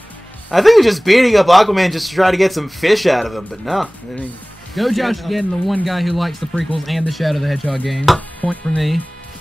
I think we're just beating up Aquaman just to try to get some fish out of him, but no. I mean, go Josh no. Gadden, the one guy who likes the prequels and the Shadow the Hedgehog game. Point for me.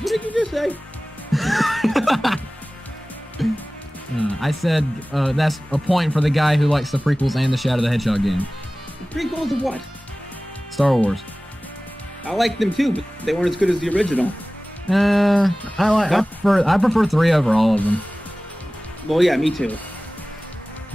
What did you just say? Uh, I said uh, that's a point for the guy who likes the prequels and the Shadow of the Hedgehog game. The Prequels of what? Star Wars. I like them too, but they weren't as good as the original. Uh, I like. I prefer. I prefer three over all of them. Well, yeah, me too.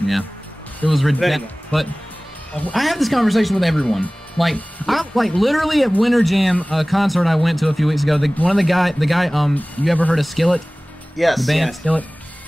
Yeah, it was But ridiculous. anyway. But I have this conversation with everyone. Like, I like literally at Winter Jam, a concert I went to a few weeks ago. The, one of the guy, the guy, um, you ever heard of Skillet? yes. The band Yes. Skillet.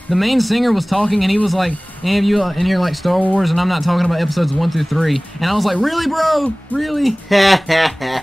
The main singer was talking, and he was like, "Any of you uh, in here like Star Wars?" And I'm not talking about episodes one through three. And I was like, "Really, bro? Really?"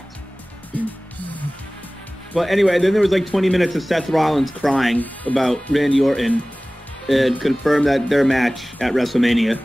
But anyway, then there was like 20 minutes of Seth Rollins crying about Randy Orton and confirmed that their match at WrestleMania.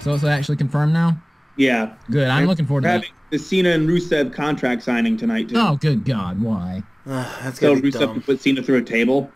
So it's actually confirmed now. Yeah. Good. I'm And looking forward to we're that. having the Cena and Rusev contract signing tonight too. Oh, good God! Why? That's so gonna be Rusev dumb. can put Cena through a table.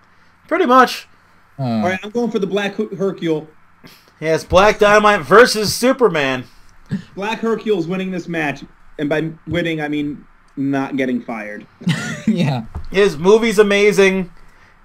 Pretty much. Uh, All right, I'm going for the Black Her- Hercule. Yes, Black Dynamite versus Superman. Black Hercule's winning this match, and by winning I mean not getting fired. yeah. His movie's amazing.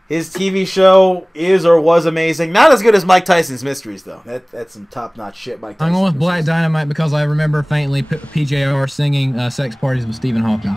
His TV show is or was amazing. Not as good as Mike Tyson's Mysteries, though. That, that's some top-notch shit, Mike I'm going with Black Mysteries. Dynamite because I remember faintly P- PJR singing uh, "Sex Parties" with Stephen Hawking.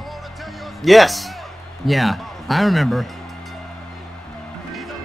Yes. Yeah, I remember.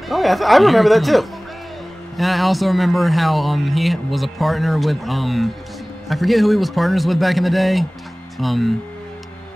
Oh, yeah, I, th- I remember that, too. And I also remember how um he was a partner with um I forget who he was partners with back in the day. Um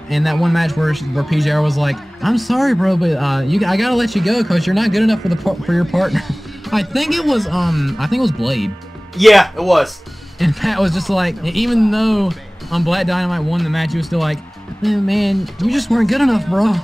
in that one match where where PJR was like, "I'm sorry, bro, but uh you I got to let you go cuz you're not good enough for the for your partner." I think it was um I think it was Blade. Yeah, it was. And Pat was just like, even though um Black Dynamite won the match, he was still like, "Man, man, you just weren't good enough, bro."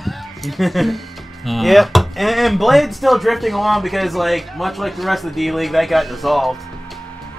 Uh, Yep. And, and Blade's still drifting along because, like, much like the rest of the D-League, that got dissolved.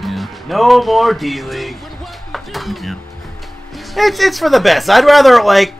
Yeah. No more D-League. Yeah. It's it's for the best. I'd rather like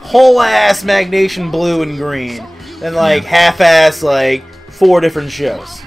whole ass Magnation blue and green than like half ass like four different shows.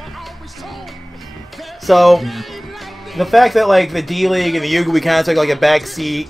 So mm. the fact that like the D League and the Yuga we kind of took like a back seat,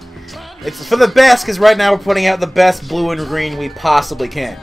it's for the best because right now we're putting out the best blue and green we possibly can.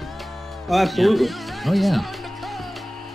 Oh, absolutely. Oh yeah.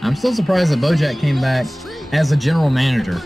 I'm still surprised that Bojack came back as a general manager.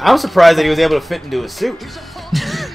I'm surprised that he was able to fit into a suit.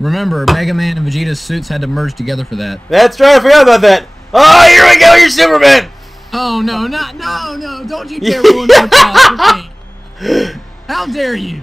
Remember, Mega Man and Vegeta's suits had to merge together for that. That's right, I forgot about that. Oh, here we go, you're Superman. Oh no, not no, no! Don't you dare ruin my childhood. How dare you?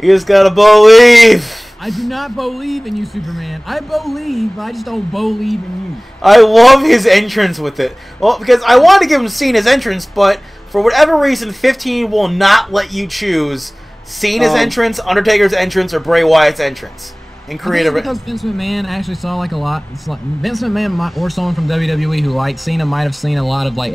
You just gotta believe. I do not believe in you, Superman. I believe, but I just don't believe in you. I love his entrance with it. Well, because I want to give him Cena's entrance, but for whatever reason, 15 will not let you choose Cena's Um, entrance, Undertaker's entrance, or Bray Wyatt's entrance in I think creative. because Vince McMahon actually saw like a lot. It's like Vince McMahon might, or someone from WWE who liked Cena might have seen a lot of like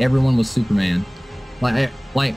everyone was Superman, like eh, like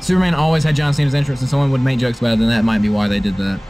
Superman always had John Cena's entrance, and someone would make jokes about it. Then that might be why they did that.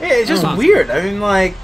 Yeah, it's just Oh. weird. I mean, like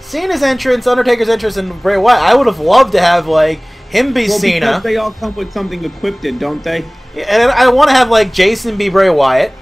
Cena's entrance, Undertaker's entrance, and Bray Wyatt. I would have loved to have like him be Well, Cena, because they all come with something equipped in, don't they? Yeah, and I want to have like Jason be Bray Wyatt.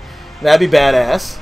That'd be badass.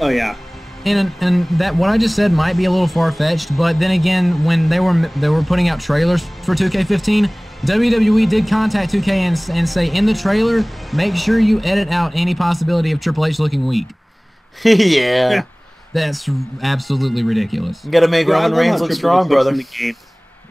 Oh yeah. And and that what I just said might be a little far fetched, but then again, when they were they were putting out trailers for 2K15, WWE did contact 2K and, and say in the trailer, make sure you edit out any possibility of Triple H looking weak. yeah. Yeah. That's absolutely ridiculous. You gotta make Bro, Roman Reigns look strong, H brother. the game.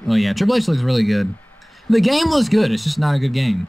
Oh yeah, Triple H looks really good. The game looks good. It's just not a good game.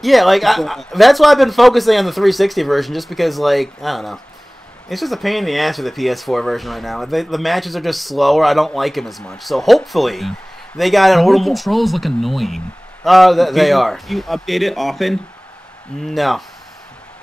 Yeah, like I, I, that's why I've been focusing on the 360 version, just because like I don't know, it's just a pain in the ass for the PS4 version right now. The, the matches are just slower. I don't like them as much. So hopefully, Yeah. they got it a The controls look annoying. Uh, th- they you- are. You update it often. No,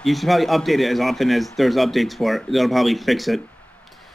You should probably update it as often as there's updates for it. That'll probably fix it.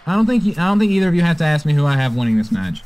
I don't think you, I don't think either of you have to ask me who I have winning this match.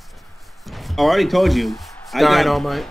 I already told you. I got, Dynamite.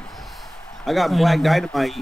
I got Black Dynamite,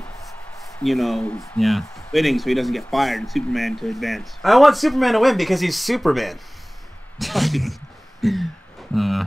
you know, Yeah. Winning so he doesn't get fired and Superman to advance. I want Superman to win because he's Superman. Uh,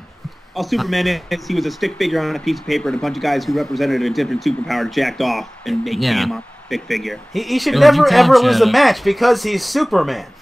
All Superman is, he was a stick figure on a piece of paper and a bunch of guys who represented a different superpower jacked off and they Yeah. came up stick figure. He, he should Yo, never ever can't, lose a uh, match because he's Superman.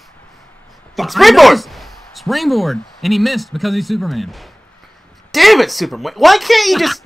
Fuck. Springboard! springboard, and he missed because he's Superman. Damn it, Superman! Why can't you just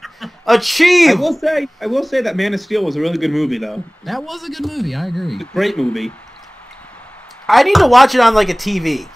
I achieve? will say, I will say that Man of Steel was a really good movie though. That was a good movie. I agree. A great movie. I need to watch it on like a TV.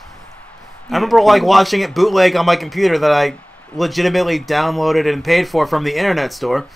I remember like watching it bootleg on my computer that I legitimately downloaded and paid for from the internet store.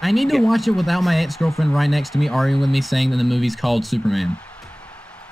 I need to Yeah. watch it without my ex-girlfriend right next to me arguing with me saying that the movie's called Superman.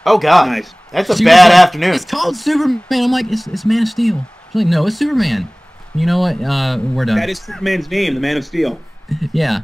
Oh God, Nice. that's a She bad like, afternoon. It's called Superman. I'm like, it's, it's Man of Steel. She's like, no, it's Superman. You know what? Uh, we're done. That is Superman's name, the Man of Steel. yeah.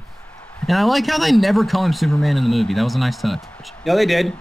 And I like how they never call him Superman in the movie. That was a nice touch. No, they did.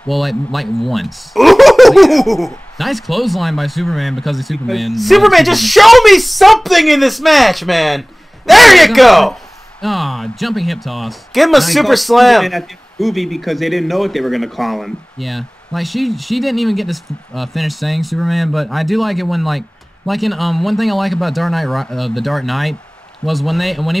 Well, like like once. Ooh! Nice clothesline by Superman because he's Superman. not Superman, just show me something in this match, man. There you go. Ah, jumping hip toss. Give him a Nice. super slam. At the movie because they didn't know what they were going to call him. Yeah, like she she didn't even get to uh, finish saying Superman, but I do like it when like like in um one thing I like about Dark Knight uh, the Dark Knight was when they when he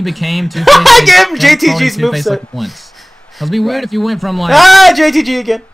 became Two Face. I gave him JTG's moveset. like once. It'd be weird if you went from like Ah, JTG again.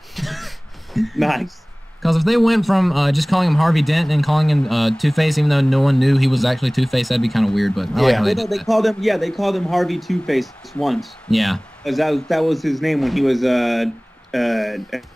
Nice. because if they went from uh, just calling him Harvey Dent and calling him uh, Two Face, even though no one knew he was actually Two Face, that'd be kind of weird. But I like Yeah. how They, they did they that. called him. Yeah, they called him Harvey Two Face once. Yeah, 'Cause that was that was his name when he was uh, uh,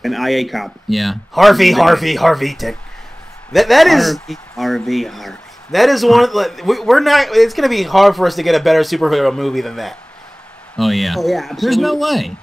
an IA cop. yeah. Harvey, Harvey, Harvey. Dick. That that is Harvey, Harvey, Harvey. that is one. we- We're not. It's gonna be hard for us to get a better superhero movie than that. Oh yeah. Oh yeah, There's no way.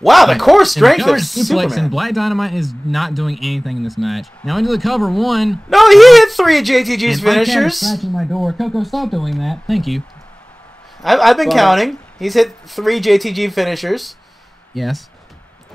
Wow, the Right. core strength of Superman. and Black Dynamite is not doing anything in this match. Now into the cover one. No, he hit three of JTG's and my cat is finishers. scratching my door. Coco, stop doing that. Thank you. I've, I've been Well- counting. He's hit three JTG finishers. Yes.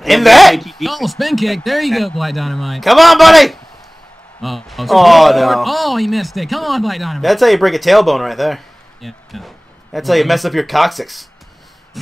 In that, Oh, spin kick. There you go, Black Dynamite. come on, buddy. Oh, oh, Oh, oh, no. oh, he missed it. Come on, Black Dynamite. That's how you break a tailbone right there. yeah. yeah. That's how you mess up your coccyx.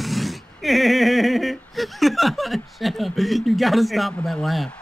You gotta stop with that laugh.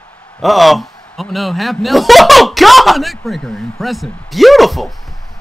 Uh Oh Oh no, half Nelson. oh. Oh Oh, God! neck. Impressive. Beautiful.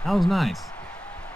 That was nice.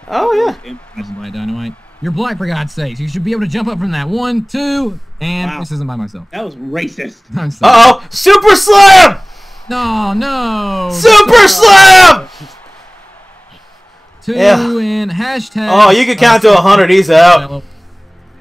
Oh yeah. That's Black Dynamite. You're black for God's sakes. You should be able to jump up from that. One, two, and Wow. this isn't by myself. That was racist. I'm sorry. Uh oh. Super slam. No, no. Super slam. Two Yeah. and hashtag. Oh, you can count to a hundred. He's out.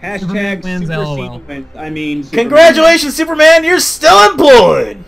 Hashtag Superman wins, Super LOL. Wins. I mean, Superman. Congratulations, Superman. You're still employed.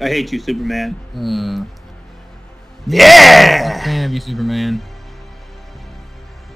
I hate you, Superman. Uh, Yeah. fan of you, Superman.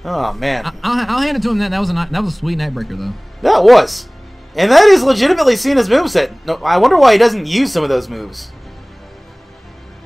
Oh man, I, I'll, I'll hand it to him. That that was a that was a sweet neck breaker though. that was, and that is legitimately seen as moveset. No, I wonder why he doesn't use some of those moves.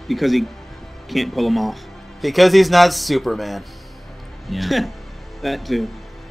Because he can't pull them off. Because he's not Superman. Yeah. That too.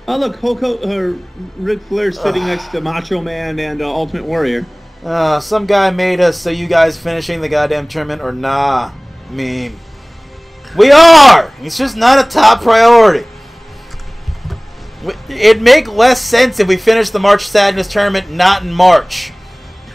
Oh look, Hulk Ho- uh, Ric Flair sitting Ugh. next to Macho Man and uh, Ultimate Warrior. Uh, some guy made us so you guys finishing the goddamn tournament or nah meme. We are. It's just not a top priority. W- It'd make less sense if we finished the March Sadness tournament not in March.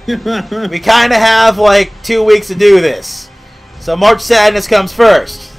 We kind of have like two weeks to do this. So March Sadness comes first.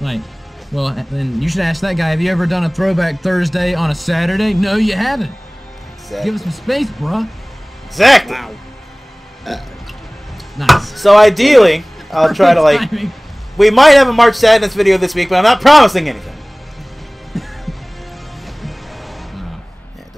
Right. Well, then you should ask that guy. Have you ever done a throwback Thursday on a Saturday? No, you haven't. Give us some space, bruh. exactly. wow. Nice. So ideally, I'll try to like. Timing. We might have a March Sadness video this week, but I'm not promising anything.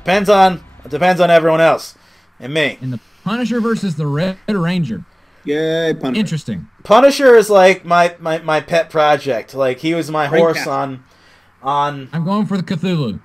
Depends on it depends on everyone else and me. and the Punisher versus the Red Ranger. Yay, Punisher. Interesting. Punisher is like my, my, my pet project. Like he was my Great horse cast. on on. I'm going for the Cthulhu.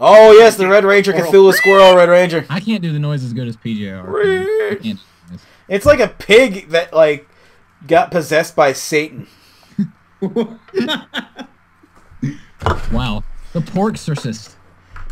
Oh yes, the Red Ranger, Squirrel. Cthulhu Squirrel, Red Ranger. I can't do the noise as good as PJR. I can't do this. It's like a pig that like got possessed by Satan. Wow. The Porkcercist.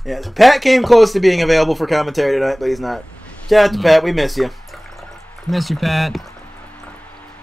Yeah, so Pat came close to being available for commentary tonight, but he's not. Shout out to No. Pat, we miss you. Miss you, Pat.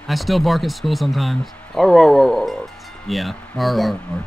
I still bark at school sometimes. Arr, arr, arr. Yeah.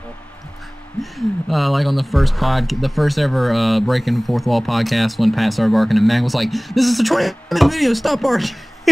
Uh, like on the first pod, the first ever uh, breaking fourth wall podcast when Pat started barking and Mag was like, "This is a 20 minute video. Stop barking."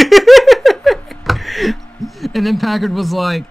and then Packard was like,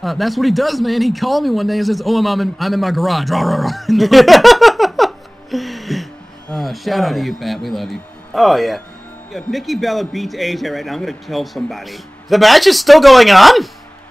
uh, "That's what he does, man." He called me one day and says, "Oh, I'm, I'm in I'm in my garage." Rah, rah, rah. uh, shout out to you, Pat. We love you. Oh yeah, if Nikki Bella beats AJ right now, I'm gonna kill somebody. the match is still going on.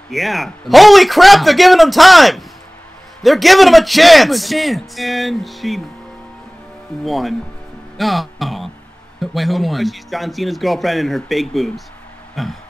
Yeah. Holy crap! They're giving him time. They're giving him a Give him a chance. chance. And she won. Oh, oh. wait, who Only won? She's John Cena's girlfriend and her fake boobs.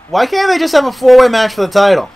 Why can't they just have a four-way match for the title?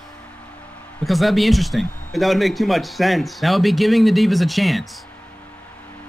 Because that'd be interesting. But that would make too much sense. That would be giving the Divas a chance.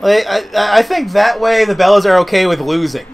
Like, I, I- I think that way the Bellas are okay with losing.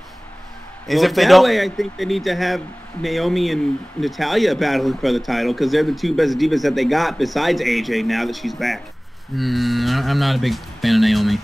Is Well, if they that don't. way, I think they need to have Naomi and Natalya battling for the title because they're the two best divas that they got besides AJ now that she's back. Mm, I- I'm not a big fan of Naomi.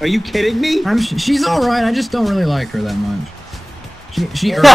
Are you kidding me? I'm, she's all right. I just don't really like her that much. She she irks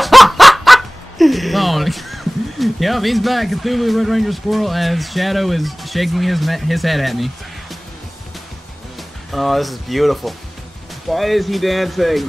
oh, yep, he's back. Cthulhu Red Ranger Squirrel as Shadow is shaking his his head at me. Oh, this is beautiful. Why is he dancing?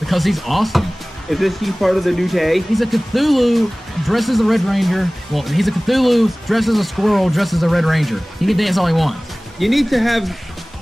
Because he's awesome. Is this he part of the new day? He's a Cthulhu dressed as a Red Ranger. Well, he's a Cthulhu dressed as a squirrel dressed as a Red Ranger. He can dance all he wants. You need to have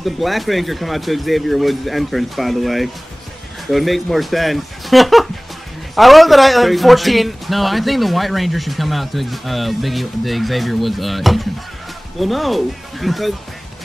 the Black Ranger come out to Xavier Woods' entrance, by the way. So it makes more sense. I love that I am 14. No, I think the White Ranger should come out to uh, Biggie, the Xavier Woods uh, entrance. Well, no, because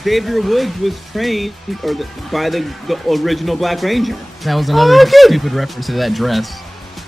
Xavier Woods was trained or the, by the, the original Black Ranger. That was another Oh, okay. stupid reference to that dress.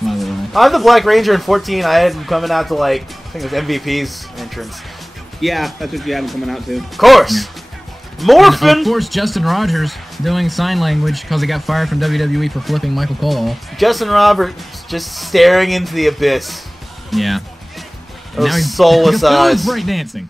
By the way. I'm the Black Ranger in 14. I had him coming out to like I think it was MVP's entrance. Yeah, that's what you have him coming out to. Of course. And Morphin. of course, Justin Roberts doing sign language because he got fired from WWE for flipping Michael Cole off. Justin Roberts just staring into the abyss. Yeah. Those soulless eyes. breakdancing.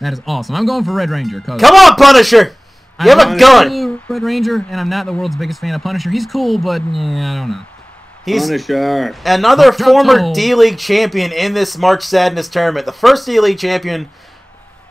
That is awesome. I'm going for Red Ranger. Come on, Punisher. I'm You have a gun. Cthulhu Red Ranger, and I'm not the world's biggest fan of Punisher. He's cool, but yeah, I don't know. He's Punisher. another Drop former. D League champion in this March Sadness tournament. The first D League champion,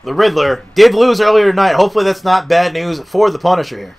the Riddler, did lose earlier tonight. Hopefully, that's not bad news for the Punisher here.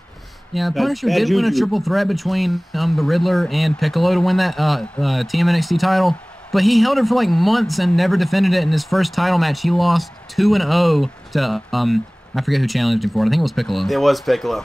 Yeah, Punisher did win a triple threat between um, the Riddler and Piccolo to win that uh, uh, Team NXT title, but he held it for like months and never defended it. In his first title match, he lost two and zero to um I forget who challenged him for it. I think it was Piccolo. It was Piccolo.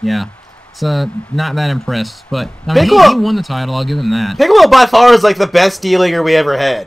Yeah, so not that impressed, but I mean he, Piccolo- he won the title. I'll give him that. Piccolo by far is like the best D Leaguer we ever had.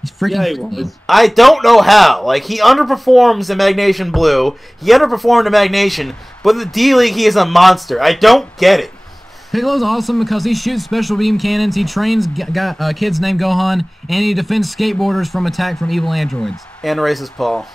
He's freaking. Yeah, he cool. I don't know how. Like he underperforms in Magnation Blue. He underperformed in Magnation, but in the D League he is a monster. I don't get it. Piccolo's awesome because he shoots special beam cannons. He trains uh, kids named Gohan, and he defends skateboarders from attack from evil androids. And racist Paul.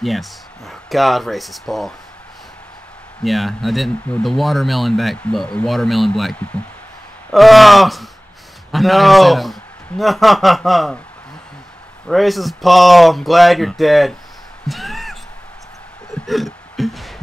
Yes. God, racist Paul. Yeah, I didn't. The watermelon back, the watermelon black people. Oh I'm not gonna say no, no. Racist Paul. I'm glad you're dead.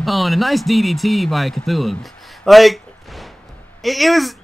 Oh, and a nice DDT by Cthulhu. Like it, it was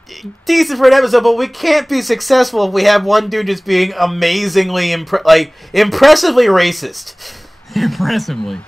decent for an episode, but we can't be successful if we have one dude just being amazingly impre- like impressively racist. Impressively.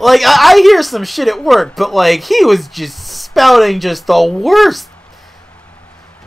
Like I, I hear some shit at work, but like he was just spouting just the worst,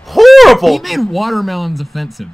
horrible. He made watermelons offensive.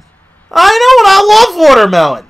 I know, and I love watermelon.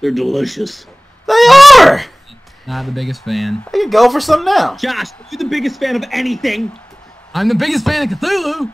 They're delicious. They are. Not the biggest fan. I can go for some now. Josh, are you're the biggest fan of anything. I'm the biggest fan of Cthulhu.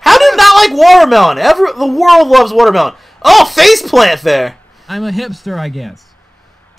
How do you not like watermelon? Every the world loves watermelon. Oh, face plant there. I'm a hipster, I guess.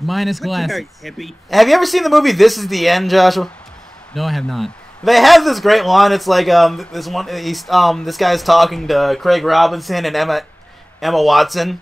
Minus Look at glasses. hippie. Have you ever seen the movie This Is the End, Joshua? No, I have not. They have this great line. It's like um this one he's um this guy's talking to Craig Robinson and Emma Emma Watson,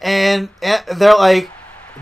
and, and they're like,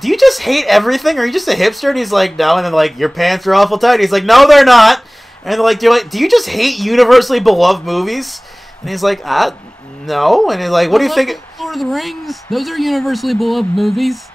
"Do you just hate everything? Or are you just a hipster?" And he's like, "No." And then like, "Your pants are awful tight." He's like, "No, they're not." And they're like, "Do you like? Do you just hate universally beloved movies?" And he's like, "Ah, no." And he's like, "What do you think?" Lord of the Rings. Those are universally beloved movies.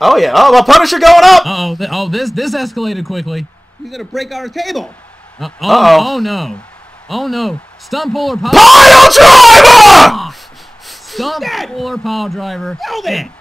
Oh yeah. Oh, well, Punisher going up. Uh oh. Th- oh, this this escalated quickly. He's gonna break our table. Uh, oh, Uh-oh. oh no. Oh no. Stump puller pile. Pile driver. Stump Dead. puller pile driver. Killed Dead.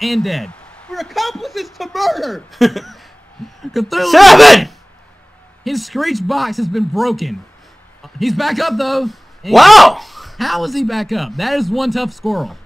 And dead. We're accomplices to murder. Cthulhu. Seven. His screech box has been broken. He's back up though. And Wow. How is he back up? That is one tough squirrel.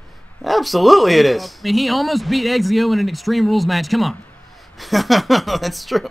Absolutely, it is. I mean, he almost beat Exio in an Extreme Rules match. Come on. That's true.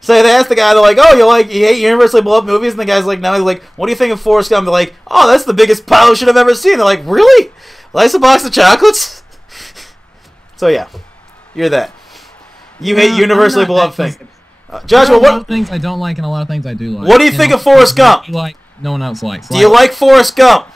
So they asked the guy, they're like, "Oh, you like you hate universally beloved movies?" And the guy's like, "No." He's like, "What do you think of Forrest Gump?" They're like, "Oh, that's the biggest pile of shit I've ever seen." They're like, "Really? Likes a box of chocolates?" so yeah, you're that. You hate Uh, universally beloved things. Uh, There are Joshua, a lot of what things I don't like and a lot of things I do like. What do you And think a of lot Forrest Gump? Like no one else likes. do you like Forrest Gump?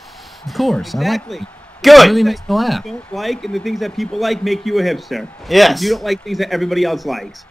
Of course, Exactly. I like. It Good. really makes me laugh. don't like and the things that people like make you a hipster. Yes. You don't like things that everybody else likes.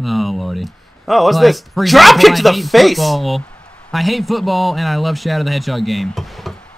Oh lordy. Oh, what's Like, this? for Drop kick to the hate face. Football. I hate football and I love Shadow the Hedgehog game.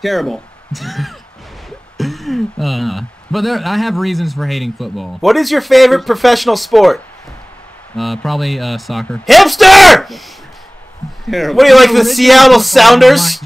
Terrible. Uh, but there, I have reasons for hating football. What is your favorite professional sport? Uh, probably uh, soccer. Hipster. Terrible. What do you like, the original Seattle Sounders?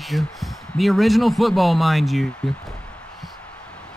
The original football, mind you.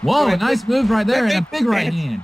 Whoa, a nice move right there and a big right hand.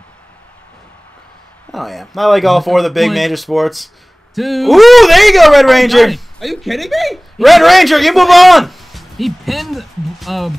Oh yeah, I like all four of the big Point. major sports. Two. Ooh, there you go, Red Ranger. Are you kidding me? Red Ranger, you move on. He pinned uh,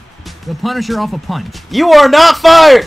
the Punisher off a punch. You are not fired.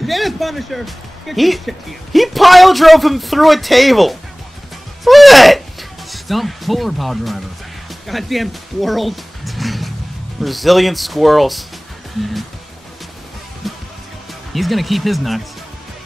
Damn it, Punisher. Get He- your shit to you. He pile drove him through a table. Look at that. Stump puller power driver. Goddamn squirrels. Resilient squirrels. Mm-hmm. He's gonna keep his nuts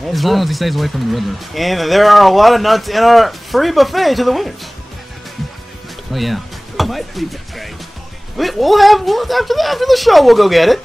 That's as long true. as he stays away from the Riddler. And there are a lot of nuts in our free buffet to the winners. Oh yeah. My sleep is great. We, we'll have we'll, after the after the show. We'll go get it.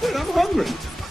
Dude, I'm hungry.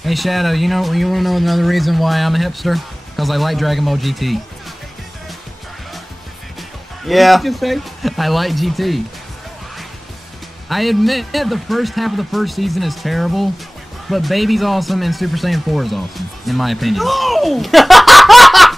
Hey Shadow, you know you wanna know another reason why I'm a hipster? Because I like Dragon Ball GT. Yeah. What did you say? I like GT. I admit the first half of the first season is terrible, but Baby's awesome and Super Saiyan 4 is awesome, in my opinion. Oh!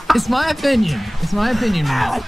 It's my opinion. It's my opinion, man.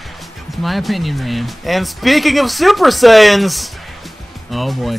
It's my opinion, man. And speaking of Super Saiyans, Oh boy.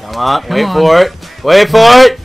come on, Come wait on. for it. Wait for it.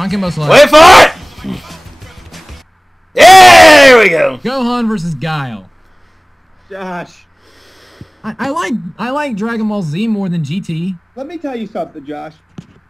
Monkey Slide. Wait for it. Yeah, there we go. Gohan versus Guile. Josh, I, I like I like Dragon Ball Z more than GT. let me tell you something, Josh.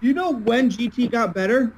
You know when GT got better?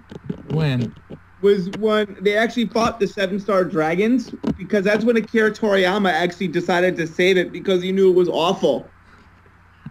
When? Was when they actually fought the Seven Star Dragons, because that's when Akira Toriyama actually decided to save it because he knew it was awful.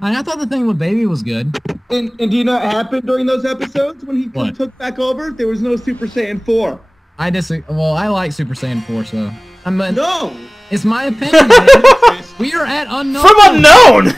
I, I thought the thing with Baby was good. And, and do you know what happened during those episodes when he What? took back over? There was no Super Saiyan 4. I disagree. Well, I like Super Saiyan 4, so I'm. A, No! It's my opinion. man. we are at unknown. From unknown.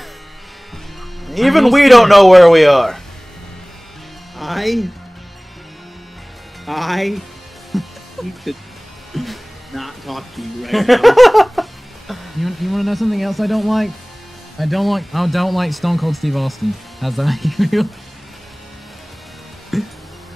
Even we don't know where we are. I I need to not talk to you right now. You, you want to know something else I don't like? I don't like I don't like Stone Cold Steve Austin. How's that make you feel?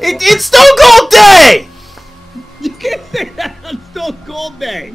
It, it's Stone Cold Day. you can't say that on Stone Cold Day.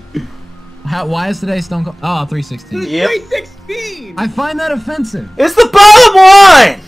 How, why is today Stone Cold? Ah, oh, 316. Yep. 316. I find that offensive. It's the bottom line.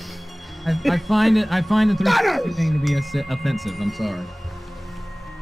I, I find it. I find the 316 thing to be offensive. I'm sorry.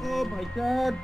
Oh my god.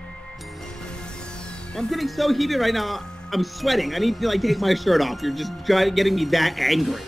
I'm getting so heated right now. I'm sweating. I need to like take my shirt off. You're just getting me that angry.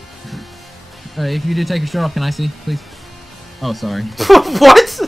Uh, if you do take your shirt off, can I see, please? Oh, sorry. what?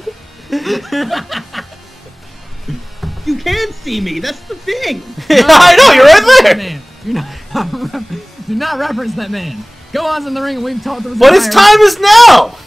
You can see me. That's the thing. I know you're right there. Man, you're not. do not reference that man. Gohan's in the ring. and We've talked about. But his time is now.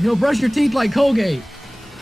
He'll brush your teeth like Colgate.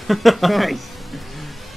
Nice.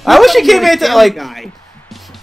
I wish he came into Family like. Guy.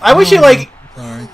I wish he like. Sorry.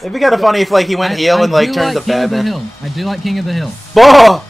It'd be kind of funny if like he went I- heel I and like do turned like to King of the Batman. Hill. I do like King of the Hill. Oh,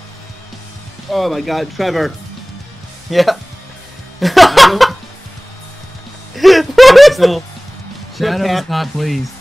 Oh my God, Trevor. yeah. I what is don't, Shadow is not pleased.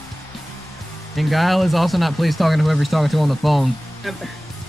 And Guile is also not pleased talking to whoever he's talking to on the phone.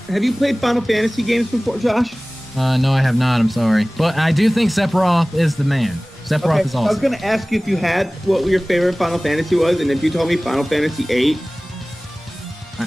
have you played Final Fantasy games before, Josh? Uh, no, I have not. I'm sorry. But I do think Sephiroth is the man. Sephiroth Okay, is awesome. I was gonna ask you if you had what your favorite Final Fantasy was, and if you told me Final Fantasy VIII,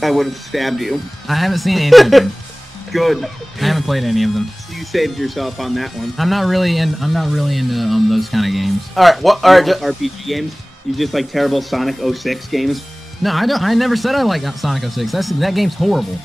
I would have stabbed you. I haven't seen any of them. Good. I haven't played any of them. You saved yourself on that one. I'm not really in. I'm not really into um, those kind of games. All right. What? All right. You ju- RPG games. You just like terrible Sonic 06 games. No, I don't. I never said I like Sonic 06. That's that game's horrible.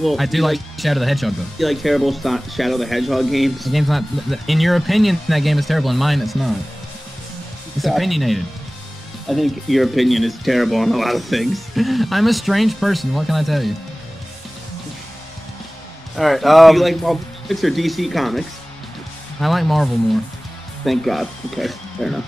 Well, I do you like Shadow the Hedgehog though. you like terrible Son- Shadow the Hedgehog games. The game's not. In your opinion, that game is terrible. In mine, it's not. It's Okay. opinionated. I think your opinion is terrible on a lot of things. I'm a strange person. What can I tell you? all right. Do Um. you like Marvel Comics or DC Comics? I like Marvel more. Thank God. Okay, fair enough.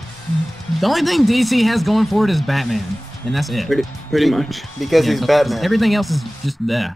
The only thing DC has going for it is Batman, and that's it. Pretty, pretty much. because Yeah, he's so Batman. Everything else is just there.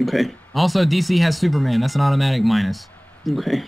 Okay. Also, DC has Superman. That's an automatic minus. Okay.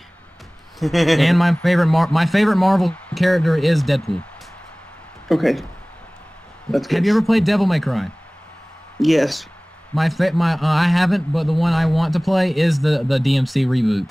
and my favorite Mar- my favorite Marvel character is Deadpool. Okay. That's good. Have you ever played Devil May Cry? Yes. My fa- my uh, I haven't, but the one I want to play is the the DMC reboot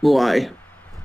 Why?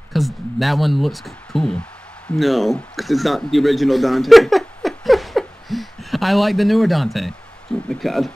because that one looks c- cool. No, because it's not the original Dante. I like the newer Dante. oh my God.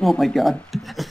Oh my God.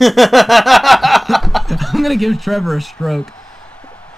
I'm gonna give Trevor a stroke.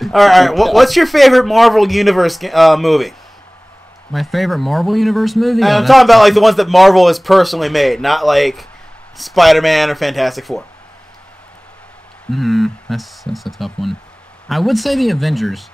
all right. All right. What's your favorite Marvel Universe uh, movie? My favorite Marvel Universe movie. And Oh, I'm that's- talking about like the ones that Marvel has personally made, not like Spider-Man or Fantastic Four. Hmm, that's that's a tough one. I would say the Avengers.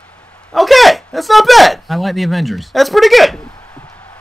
Okay, that's not bad. I like the Avengers. That's pretty good.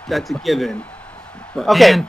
That's a given. But Okay. And,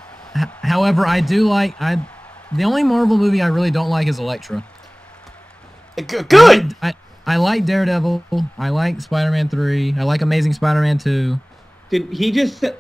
however, I do like I. The only Marvel movie I really don't like is Elektra. Uh, g- Good. I, I, I like Daredevil. I like Spider-Man 3. I like Amazing Spider-Man 2. Did he just say,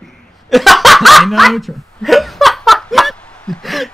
I know. Tre-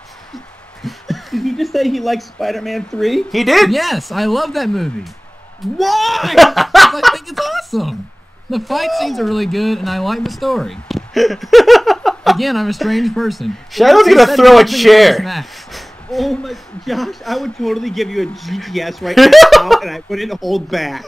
did he just say he likes Spider-Man 3? He did. yes, I love that movie. Why? I think it's awesome. The fight scenes are really good, and I like the story. Again, I'm a strange person. Shadow's gonna throw a nothing about chair. This match. oh my Josh, I would totally give you a GTS right now and I wouldn't hold back.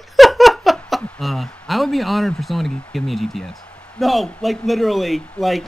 Uh, I would be honored for someone to give me a GTS. No, like literally, like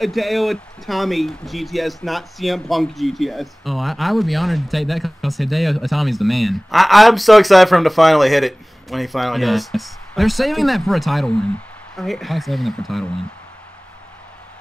a Hideo Itami GTS, not CM Punk GTS. Oh, I, I would be honored to take that because Hideo Itami's the man. I- I'm so excited for him to finally hit it when he finally does. Yes. They're saving that for a title win. I, I'm saving that for a title win.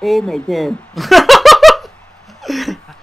oh my god.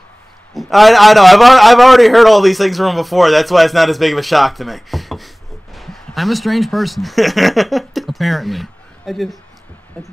I, I know. I've, I've already heard all these things from him before. That's why it's not as big of a shock to me. I'm a strange person, apparently. I just, I just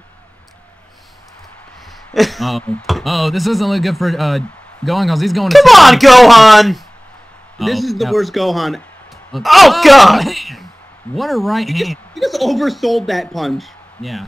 Oh, oh, this doesn't look good for uh, going because he's going. Come on, Gohan! this is the worst Gohan. Oh, God! Man. What a right hand! He just oversold that punch. Yeah,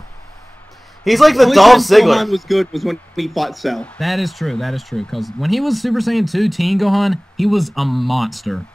He's like the Only Dolph time Gohan was good was when he fought Cell. that is true. That is true. Because when he was Super Saiyan 2 Teen Gohan, he was a monster.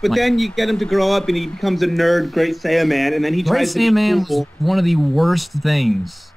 But Like- then you get him to grow up and he becomes a nerd, Great Saiyaman, and then he Great tries to be Saiyaman cool. was one of the worst things.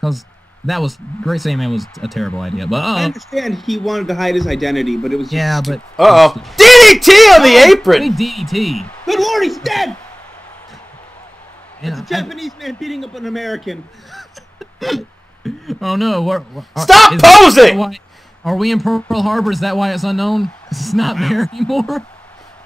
Because that was Great Saiyaman was a terrible idea. But I uh, understand he wanted to hide his identity, but it was just yeah, but Uh oh. DDT on the Hey, apron! DDT. Good lord, he's dead! And It's a Japanese man beating up an American. Oh no! What, what, are- Stop is that posing! why- Are we in Pearl Harbor? Is that why it's unknown? 'Cause it's not there anymore.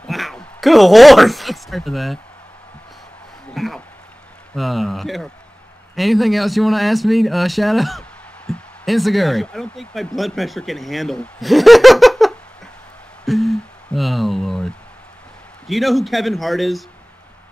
Wow. Good lord! Sorry for that. Wow. Uh, Terrible. anything else you want to ask me, uh, Shadow? Insecurity. I don't think my blood pressure can handle. Oh lord. Do you know who Kevin Hart is?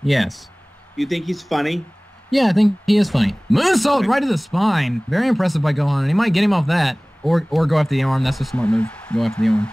Yes. Do you think he's funny? Yeah, I think he is funny. Moonsault right to the spine. Very impressive by Gohan, and he might get him off that. Or or go after the arm. That's a smart move. Go after the arm.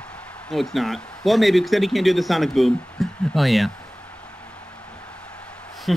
No, it's not. Well, maybe because then he can't do the sonic boom. Oh yeah.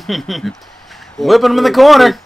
Whipping him in the corner.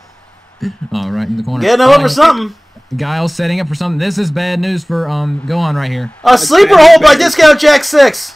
All right in the corner. Getting him Oh, over something. Guile setting up for something. This is bad news for um. Gohan right here. A sleeper hold by. Discount Jack 6.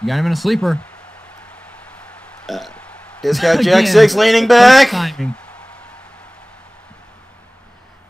You got him in a sleeper. Discount Jack Again. 6 leaning back. Timing.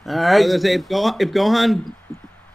All I was gonna say if Gohan, if Gohan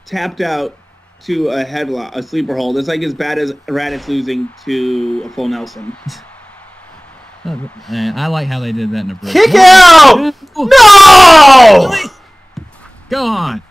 tapped out to a headlock, a sleeper hold, it's like as bad as Raditz losing to a full Nelson. Uh, I like how they did that in a bridge. Kick out! No! Go on.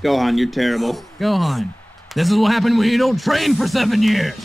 Gohan, you're terrible. Go on. This is what happened when you don't train for seven years.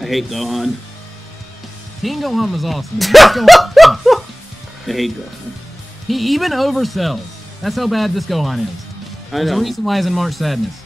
I hate Gohan. Teen Gohan was awesome. This Gohan- I hate Gohan. he even oversells. That's how bad this Gohan is. I There's a reason why he's in March Sadness.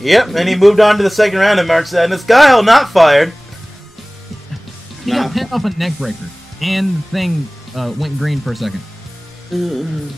Yep, and he moved on to the second round of March Sadness. Guile not fired. He Nah. got pinned off a neck breaker, and the thing uh, went green for a second.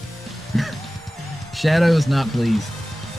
Shadow is not pleased.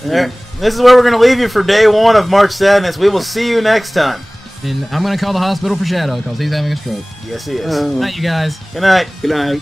All right. This is where we're going to leave you for day one of March Sadness. We will see you next time. And I'm gonna call the hospital for Shadow because he's having a stroke. Yes, he is. Oh, Night, you guys. Good night. good night.